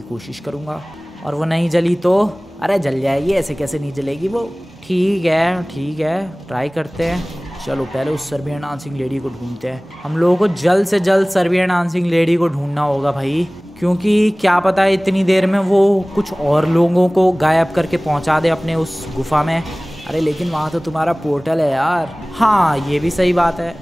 कोशिश करूँगा। और वो नहीं जली तो अरे जल जाएगी, ऐसे कैसे नहीं जलेगी वो? ठीक है ठीक है ट्राई करते हैं। चलो, पहले उस सर्बियन डांसिंग लेडी को ढूंढते हैं। हम लोगों को जल्द से जल्द सर्बियन डांसिंग लेडी को ढूंढना होगा भाई। क्योंकि क्या पता है, इतनी देर में वो कुछ और लोगों को गायब करके पहुँचा दे अपने उस गुफा में। अरे लेकिन वहाँ तो तुम्हारा पोर्टल है यार। हाँ ये भी सही बात है।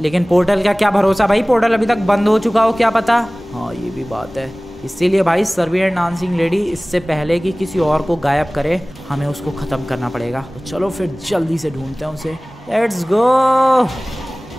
लेकिन पोर्टल का क्या भरोसा भाई? पोर्टल अभी तक बंद हो चुका हो, क्या पता? हाँ ये भी बात है। इसीलिए भाई सर्बियन डांसिंग लेडी, इससे पहले कि किसी और को गायब करे, हमें उसको ख़त्म करना पड़ेगा। तो चलो फिर जल्दी से ढूंढते हैं उसे। लेट्स गो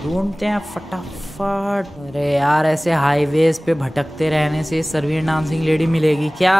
ढूंढते हैं फटाफट। अरे यार, ऐसे हाईवेज पे भटकते रहने से सर्बियन डांसिंग लेडी मिलेगी क्या?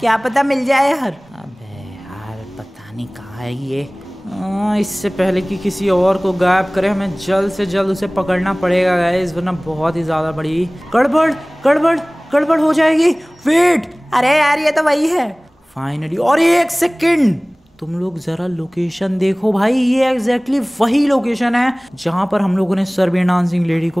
क्या पता मिल जाए यार अबे यार, पता नहीं कहाँ है ये। आ, इससे पहले कि किसी और को गायब करे हमें जल्द से जल्द उसे पकड़ना पड़ेगा गाइस वरना बहुत ही ज़्यादा बड़ी गड़बड़ गड़बड़ गड़बड़ हो जाएगी। वेट अरे यार ये तो वही है। फाइनली और एक सेकंड तुम लोग जरा लोकेशन देखो भाई ये एग्जैक्टली वही लोकेशन है जहाँ पर हम लोगों ने सर्बियन डांसिंग लेडी को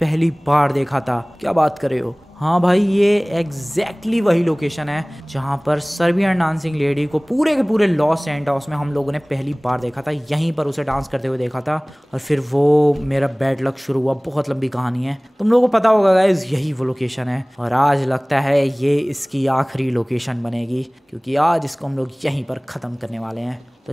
पहली बार देखा था। क्या बात कर रहे हो? हाँ भाई, ये एग्जैक्टली वही लोकेशन है जहाँ पर सर्बियन डांसिंग लेडी को पूरे के पूरे लॉस सेंट में हम लोगों ने पहली बार देखा था। यहीं पर उसे डांस करते हुए देखा था और फिर वो मेरा बैड लक शुरू हुआ। बहुत लंबी कहानी है। तुम लोगों को पता होगा गाइज़ यही वो लोकेशन है। और आज लगता है ये इसकी आखिरी लोकेशन बनेगी क्योंकि आज इसको हम लोग यहीं पर ख़त्म करने वाले हैं। तो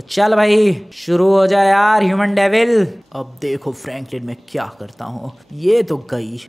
चल भाई, शुरू हो जाए यार ह्यूमन डेविल अब देखो फ्रैंकलिन में क्या करता हूँ। ये तो गई।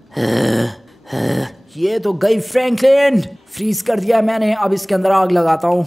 ये तो गई फ्रैंकलिन। फ्रीज कर दिया मैंने, अब इसके अंदर आग लगाता हूँ।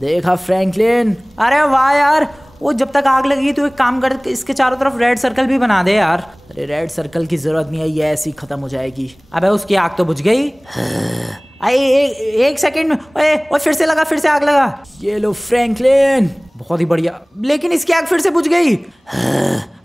देखा फ्रैंकलिन? अरे वाह यार वो जब तक आग लगी तो एक काम कर इसके चारों तरफ़ रेड सर्कल भी बना दे यार। अरे रेड सर्कल की ज़रूरत नहीं है ये ऐसी खत्म हो जाएगी। अबे उसकी आग तो बुझ गई। अरे एक, एक सेकंड ओए ओए फिर से लगा फिर से आग लगा। ये लो फ्रैंकलिन बहुत ही बढ़िया। लेकिन इसकी आग फिर से बुझ गई।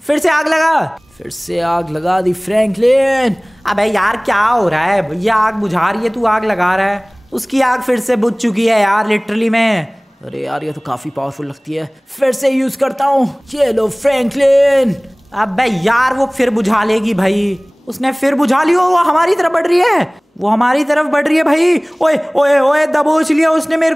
फिर से आग लगा। फिर से आग लगा दी फ्रैंकलिन अबे यार क्या हो रहा है? भैया आग बुझा रही है तू आग लगा रहा है। उसकी आग फिर से बुझ चुकी है यार लिटरली में। अरे यार, ये तो काफ़ी पावरफुल लगती है। फिर से यूज़ करता हूँ। ये लो फ्रैंकलिन भाई यार, वो फिर बुझा लेगी भाई। उसने फिर बुझा लियो वो हमारी तरफ़ बढ़ रही है। वो हमारी तरफ़ बढ़ रही है भाई। ओए ओए ओए, दबोच लिया उसने मेरे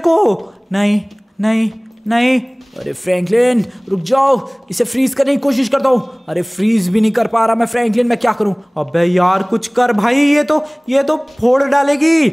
को। नहीं नहीं नहीं। अरे फ्रैंकलिन रुक जाओ इसे फ्रीज करने की कोशिश करता हूँ। अरे फ्रीज भी नहीं कर पा रहा मैं फ्रैंकलिन मैं क्या करूँ? अबे यार कुछ कर भाई ये तो ये तो फोड़ डालेगी।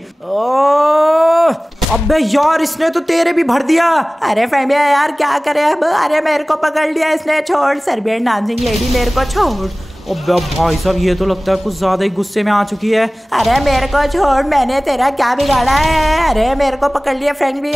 अबे यार इसने तो तेरे भी भर दिया। अरे फैमिया यार क्या करे अब? अरे मेरे को पकड़ लिया इसने छोड़। सर्बियन डांसिंग लेडी मेरे को छोड़। अबे भाई साहब ये तो लगता है कुछ ज़्यादा ही गुस्से में आ चुकी है। अरे मेरे को छोड़ मैंने तेरा क्या बिगाड़ा है? अरे मेरे को पकड़ लिया फ्रेंड भी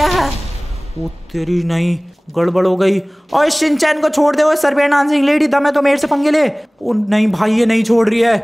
वो तेरी नहीं गड़बड़ हो गई। और शिनचैन को छोड़ दे सर्वे डांसिंग लेडी दम है तो मेरे से पंगे ले। ओ नहीं भाई ये नहीं छोड़ रही है।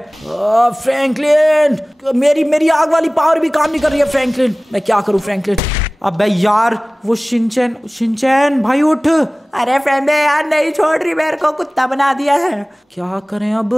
फ्रैंकलिन मेरी मेरी आग वाली पावर भी काम नहीं कर रही है फ्रैंकलिन। मैं क्या करूँ फ्रैंकलिन? अबे यार वो शिनचैन शिनचैन भाई उठ। अरे फ्रेंड यार नहीं छोड़ रही मेरे को कुत्ता बना दिया है। क्या करें अब?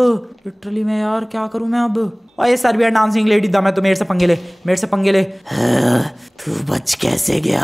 लिटरली मैं यार क्या करूँ मैं अब? और ये सर्बियन डांसिंग लेडी दम है तो मेरे से पंगे ले मेरे से पंगे ले। तू बच कैसे गया?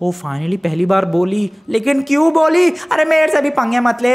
वो फाइनली पहली बार बोली लेकिन क्यों बोली? अरे मेरे से भी पंगे मत ले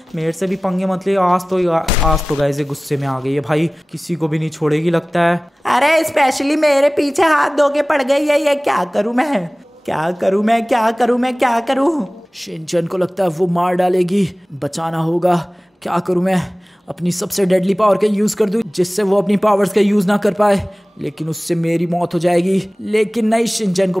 मेरे से भी पंगे मत ले। आज तो आज तो गए गुस्से में आ गई है भाई किसी को भी नहीं छोड़ेगी लगता है। अरे स्पेशली मेरे पीछे हाथ धो के पड़ गई है ये क्या करूँ मैं? क्या करूँ मैं क्या करूँ मैं क्या करूँ? शिनचन को लगता है वो मार डालेगी बचाना होगा क्या करूँ मैं? अपनी सबसे डेडली पावर का यूज़ कर दूँ, जिससे वो अपनी पावर्स का यूज़ ना कर पाए। लेकिन उससे मेरी मौत हो जाएगी। लेकिन नहीं शिंचन को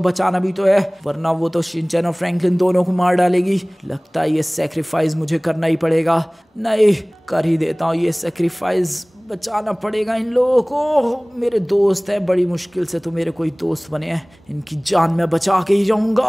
बचाना भी तो है, वरना वो तो शिंचन और फ्रैंकलिन दोनों को मार डालेगी। लगता है ये सेक्रीफाइस मुझे करना ही पड़ेगा। नहीं, कर ही देता हूँ ये सेक्रीफाइस बचाना पड़ेगा इन लोगों को। मेरे दोस्त हैं, बड़ी मुश्किल से तो मेरे कोई दोस्त बने हैं। इनकी जान मैं बचा के ही जाऊँगा।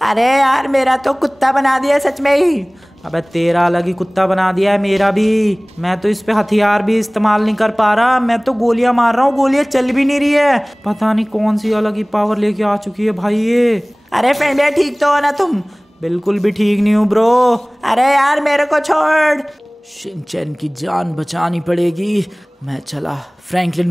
अरे यार, मेरा तो कुत्ता बना दिया सच में ही। अबे तेरा अलग ही कुत्ता बना दिया है मेरा भी। मैं तो इस पे हथियार भी इस्तेमाल नहीं कर पा रहा। मैं तो गोलियाँ मार रहा हूँ गोलियाँ चल भी नहीं रही है। पता नहीं कौन सी अलग ही पावर लेके आ चुकी है भाई ये। अरे फ्रेंड ठीक तो हो ना तुम? बिल्कुल भी ठीक नहीं हूँ ब्रो अरे यार मेरे को छोड़। शिनचैन की जान बचानी पड़ेगी। मैं चला फ्रैंकलिन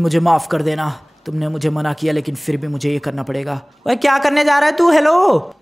मुझे माफ़ कर देना। तुमने मुझे मना किया, लेकिन फिर भी मुझे ये करना पड़ेगा। ओए, क्या करने जा रहा है तू? हेलो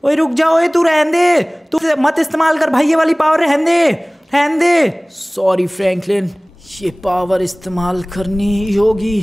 ओए, रुक जा, ओए, तू रहन दे। तू मत इस्तेमाल कर भाई, ये वाली पावर रहन दे रहन दे। सॉरी फ्रैंकलिन ये पावर इस्तेमाल करनी होगी।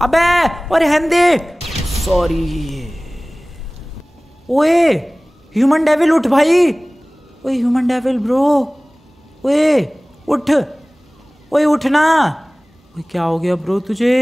अबे और रहन दे। सॉरी ओए ह्यूमन डेविल उठ भाई। ओए ह्यूमन डेविल ब्रो ओए, उठ। ओए उठना ओए, क्या हो गया ब्रो तुझे?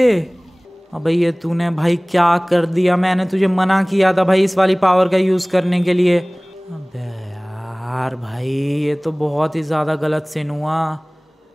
अब ये तूने भाई क्या कर दिया? मैंने तुझे मना किया था भाई इस वाली पावर का यूज़ करने के लिए। अबे यार भाई ये तो बहुत ही ज़्यादा गलत सीन हुआ।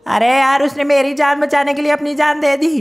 अरे यार उसने मेरी जान बचाने के लिए अपनी जान दे दी।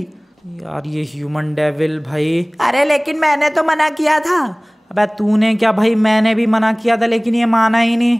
यार ये ह्यूमन डेविल भाई। अरे लेकिन मैंने तो मना किया था। अबे तूने क्या भाई? मैंने भी मना किया था लेकिन ये माना ही नहीं।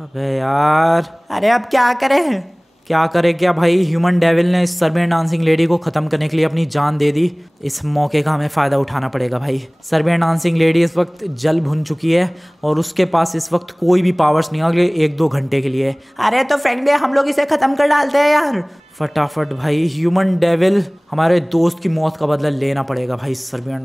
अबे यार। अरे अब क्या करें? क्या करे क्या भाई? ह्यूमन डेविल ने इस सर्बियन डांसिंग लेडी को ख़त्म करने के लिए अपनी जान दे दी। इस मौके का हमें फ़ायदा उठाना पड़ेगा भाई। सर्बियन डांसिंग लेडी इस वक्त जल भुन चुकी है और उसके पास इस वक्त कोई भी पावर्स नहीं अगले एक दो घंटे के लिए। अरे तो फ्रेंड हम लोग इसे ख़त्म कर डालते हैं यार। फटाफट भाई ह्यूमन डेविल हमारे दोस्त की मौत का बदला लेना पड़ेगा भाई सर्बियन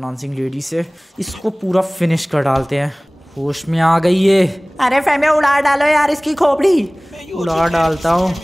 डांसिंग लेडी से। इसको पूरा फिनिश कर डालते हैं। होश में आ गई है अरे फैमे उड़ा डालो यार इसकी खोपड़ी। उड़ा डालता हूँ।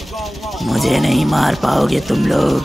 मुझे नहीं मार पाओगे तुम लोग।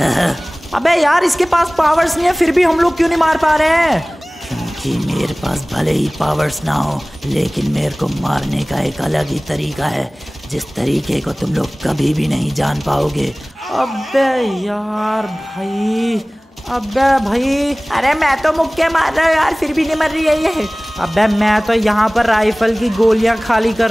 अबे यार इसके पास पावर्स नहीं है फिर भी हम लोग क्यों नहीं मार पा रहे हैं? क्योंकि मेरे पास भले ही पावर्स ना हो लेकिन मेरे को मारने का एक अलग ही तरीका है। जिस तरीके को तुम लोग कभी भी नहीं जान पाओगे। अबे यार भाई अबे भाई। अरे मैं तो मुक्के मार रहा हूँ यार फिर भी नहीं मर रही है ये। अबे मैं तो यहाँ पर राइफल की गोलियाँ खाली कर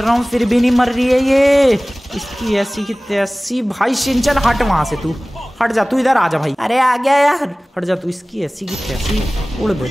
रहा हूँ फिर भी नहीं मर रही है ये। इसकी ऐसी की तैसी। भाई सिंचन हट वहाँ से तू। हट जा तू इधर आ जा भाई। अरे आ गया यार। हट जा तू इसकी ऐसी की तैसी। उड़ बे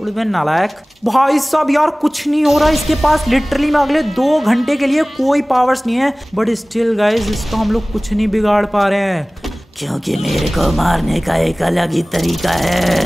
उड़ बे नालायक। भाई साहब यार कुछ नहीं हो रहा इसके पास। लिटरली में अगले दो घंटे के लिए कोई पावर्स नहीं है। बट स्टिल गाइज़ इसका हम लोग कुछ नहीं बिगाड़ पा रहे हैं। क्योंकि मेरे को मारने का एक अलग ही तरीका है।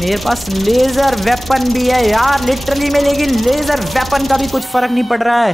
मेरे पास लेजर वेपन भी है यार। लिटरली में लेकिन लेजर वेपन का भी कुछ फ़र्क नहीं पड़ रहा है।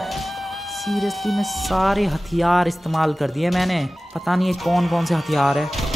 सीरियसली मैं सारे हथियार इस्तेमाल कर दिए मैंने। पता नहीं कौन कौन से हथियार है।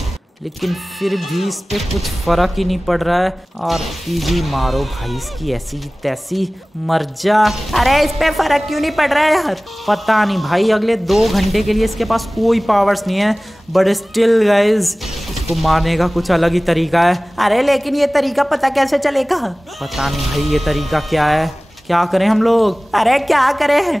लेकिन फिर भी इस पे कुछ फ़र्क ही नहीं पड़ रहा है। और पीजी मारो भाई इसकी ऐसी तैसी। मर जा। अरे इस पे फ़र्क क्यों नहीं पड़ रहा है यार? पता नहीं भाई अगले दो घंटे के लिए इसके पास कोई पावर्स नहीं है। बट स्टिल गाइज़ इसको मारने का कुछ अलग ही तरीका है। अरे लेकिन ये तरीका पता कैसे चलेगा? पता नहीं भाई ये तरीका क्या है? क्या करें हम लोग? अरे क्या करें?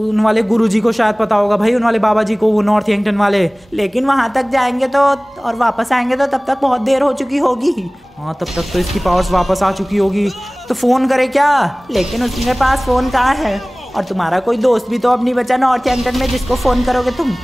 उन वाले गुरुजी को शायद पता होगा भाई उन वाले बाबा जी को वो नॉर्थ एंगटन वाले। लेकिन वहाँ तक जाएँगे तो और वापस आएँगे तो तब तक बहुत देर हो चुकी होगी। हाँ तब तक तो इसकी पावर्स वापस आ चुकी होगी। तो फ़ोन करे क्या? लेकिन उसके पास फ़ोन कहाँ है? और तुम्हारा कोई दोस्त भी तो अब नहीं बचा नॉर्थ एंगटन में जिसको फ़ोन करोगे तुम।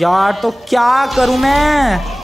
यार तो क्या करूँ मैं?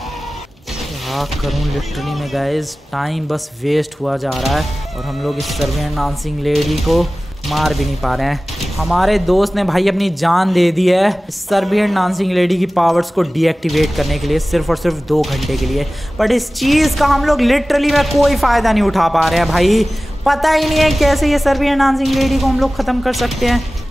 क्या करूँ लिटरली में गाइस टाइम बस वेस्ट हुआ जा रहा है और हम लोग इस सर्वियन डांसिंग लेडी को मार भी नहीं पा रहे हैं। हमारे दोस्त ने भाई अपनी जान दे दी है सर्बियन डांसिंग लेडी की पावर्स को डीएक्टिवेट करने के लिए, सिर्फ़ और सिर्फ़ दो घंटे के लिए। बट इस चीज़ का हम लोग लिटरली में कोई फ़ायदा नहीं उठा पा रहे हैं भाई। पता ही नहीं है कैसे ये सर्बियन डांसिंग लेडी को हम लोग ख़त्म कर सकते हैं।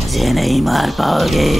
मुझे नहीं मार पाओगे।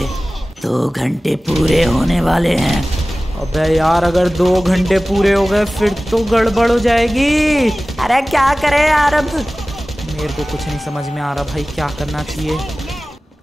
दो घंटे पूरे होने वाले हैं। अबे यार अगर दो घंटे पूरे हो गए फिर तो गड़बड़ हो जाएगी। अरे क्या करे यार अब? मेरे को कुछ नहीं समझ में आ रहा भाई क्या करना चाहिए?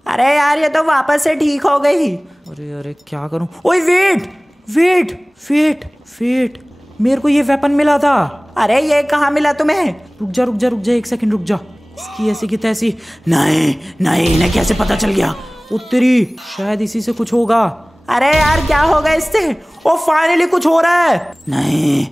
अरे यार ये तो वापस से ठीक हो गई। अरे अरे क्या करूँ? ओए वेट वेट वेट वेट। मेरे को ये वेपन मिला था। अरे ये कहाँ मिला तुम्हें? रुक जा रुक जा रुक जा एक सेकंड रुक जा। इसकी ऐसी की तैसी। नहीं नहीं इन्हें कैसे पता चल गया? उत्तरी शायद इसी से कुछ होगा। अरे यार क्या होगा इससे? ओ फाइनली कुछ हो रहा है। नहीं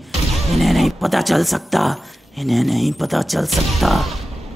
इन्हें नहीं पता चल सकता। इन्हें नहीं पता चल सकता।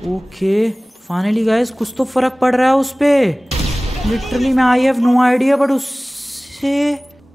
ओके फाइनली गाइस कुछ तो फ़र्क पड़ रहा है उस पे। लिटरली मैं I have no idea but उससे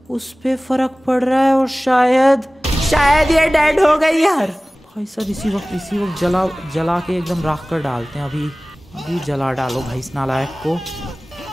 उस पे फ़र्क पड़ रहा है और शायद शायद ये डेड हो गई यार। भाई साहब इसी वक्त इसी वक्त जला जला के एकदम राख कर डालते हैं अभी। अभी जला डालो भाई इस नालायक को।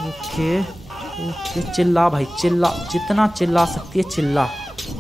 ओके। ओके चिल्ला भाई, चिल्ला। जितना चिल्ला सकती है, चिल्ला।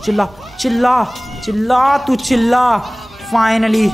चिल्ला चिल्ला चिल्ला, तू चिल्ला। फाइनली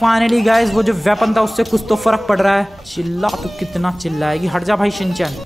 फाइनली गाइस वो जो वेपन था, उससे कुछ तो फ़र्क पड़ रहा है। चिल्ला तो कितना चिल्लाएगी? हट जा भाई शिनचैन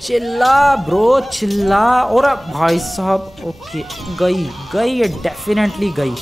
चिल्ला ब्रो चिल्ला। और भाई साहब ओके गई गई ये डेफिनेटली गई।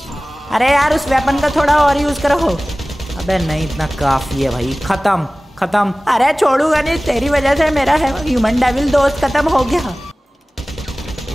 अरे यार, उस वेपन का थोड़ा और यूज़ करो। अबे नहीं, इतना काफ़ी है भाई। खत्म। खत्म। अरे छोड़ूँगा नहीं तेरी वजह से मेरा है ह्यूमन डेविल दोस्त खत्म हो गया।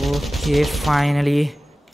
ओके फाइनली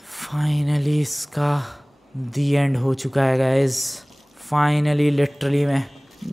फाइनली इसका दी एंड हो चुका है गाइस फाइनली लिटरली में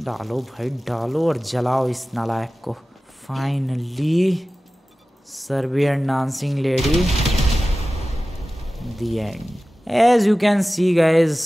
डालो भाई डालो और जलाओ इस नालायक को। Finally Serbian dancing lady the end as you can see guys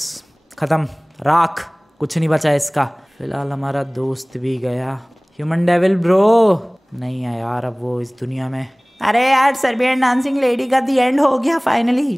ख़त्म। राख कुछ नहीं बचा इसका। फ़िलहाल हमारा दोस्त भी गया। ह्यूमन डेविल ब्रो नहीं है यार अब वो इस दुनिया में। अरे यार सर्बियन डांसिंग लेडी का दी एंड हो गया फाइनली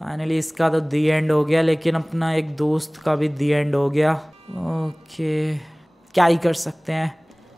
फाइनली इसका तो दी एंड हो गया लेकिन अपना एक दोस्त का भी दी एंड हो गया। ओके क्या ही कर सकते हैं।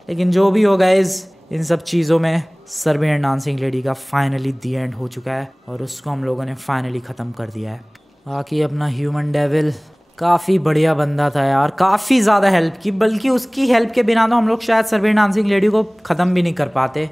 लेकिन जो भी हो गाइज़ इन सब चीज़ों में सर्बियन डांसिंग लेडी का फाइनली दी एंड हो चुका है और उसको हम लोगों ने फाइनली ख़त्म कर दिया है। बाकी अपना ह्यूमन डेविल काफ़ी बढ़िया बंदा था यार। काफ़ी ज़्यादा हेल्प की, बल्कि उसकी हेल्प के बिना तो हम लोग शायद सर्बियन डांसिंग लेडी को ख़त्म भी नहीं कर पाते।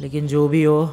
लेकिन जो भी हो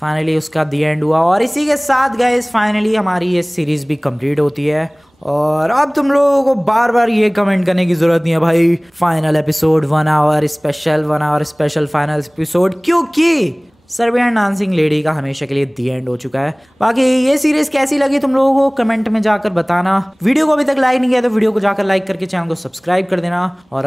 फाइनली उसका दी एंड हुआ। और इसी के साथ गए फाइनली हमारी ये सीरीज़ भी कंप्लीट होती है। और अब तुम लोगों को बार बार ये कमेंट करने की ज़रूरत नहीं है, भाई। Final episode one hour special one hour special final episode क्योंकि सर्बियन डांसिंग लेडी का हमेशा के लिए दी एंड हो चुका है। बाकी ये सीरीज़ कैसी लगी तुम लोगों को? कमेंट में जाकर बताना। वीडियो को अभी तक लाइक नहीं किया तो वीडियो को जाकर लाइक करके चैनल को सब्सक्राइब कर देना। और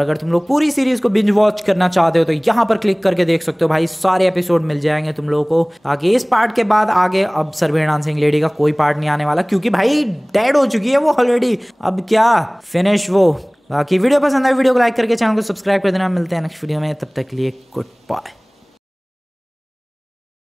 अगर तुम लोग पूरी सीरीज़ को बिंज वॉच करना चाहते हो तो यहाँ पर क्लिक करके देख सकते हो भाई। सारे एपिसोड मिल जाएँगे तुम लोगों को। बाकी इस पार्ट के बाद आगे अब सर्बियन डांसिंग लेडी का कोई पार्ट नहीं आने वाला क्योंकि भाई डेड हो चुकी है वो ऑलरेडी अब क्या? फिनिश वो। बाकी वीडियो पसंद आए वीडियो को लाइक करके चैनल को सब्सक्राइब कर देना। मिलते हैं नेक्स्ट वीडियो में। तब तक लिए गुड बाय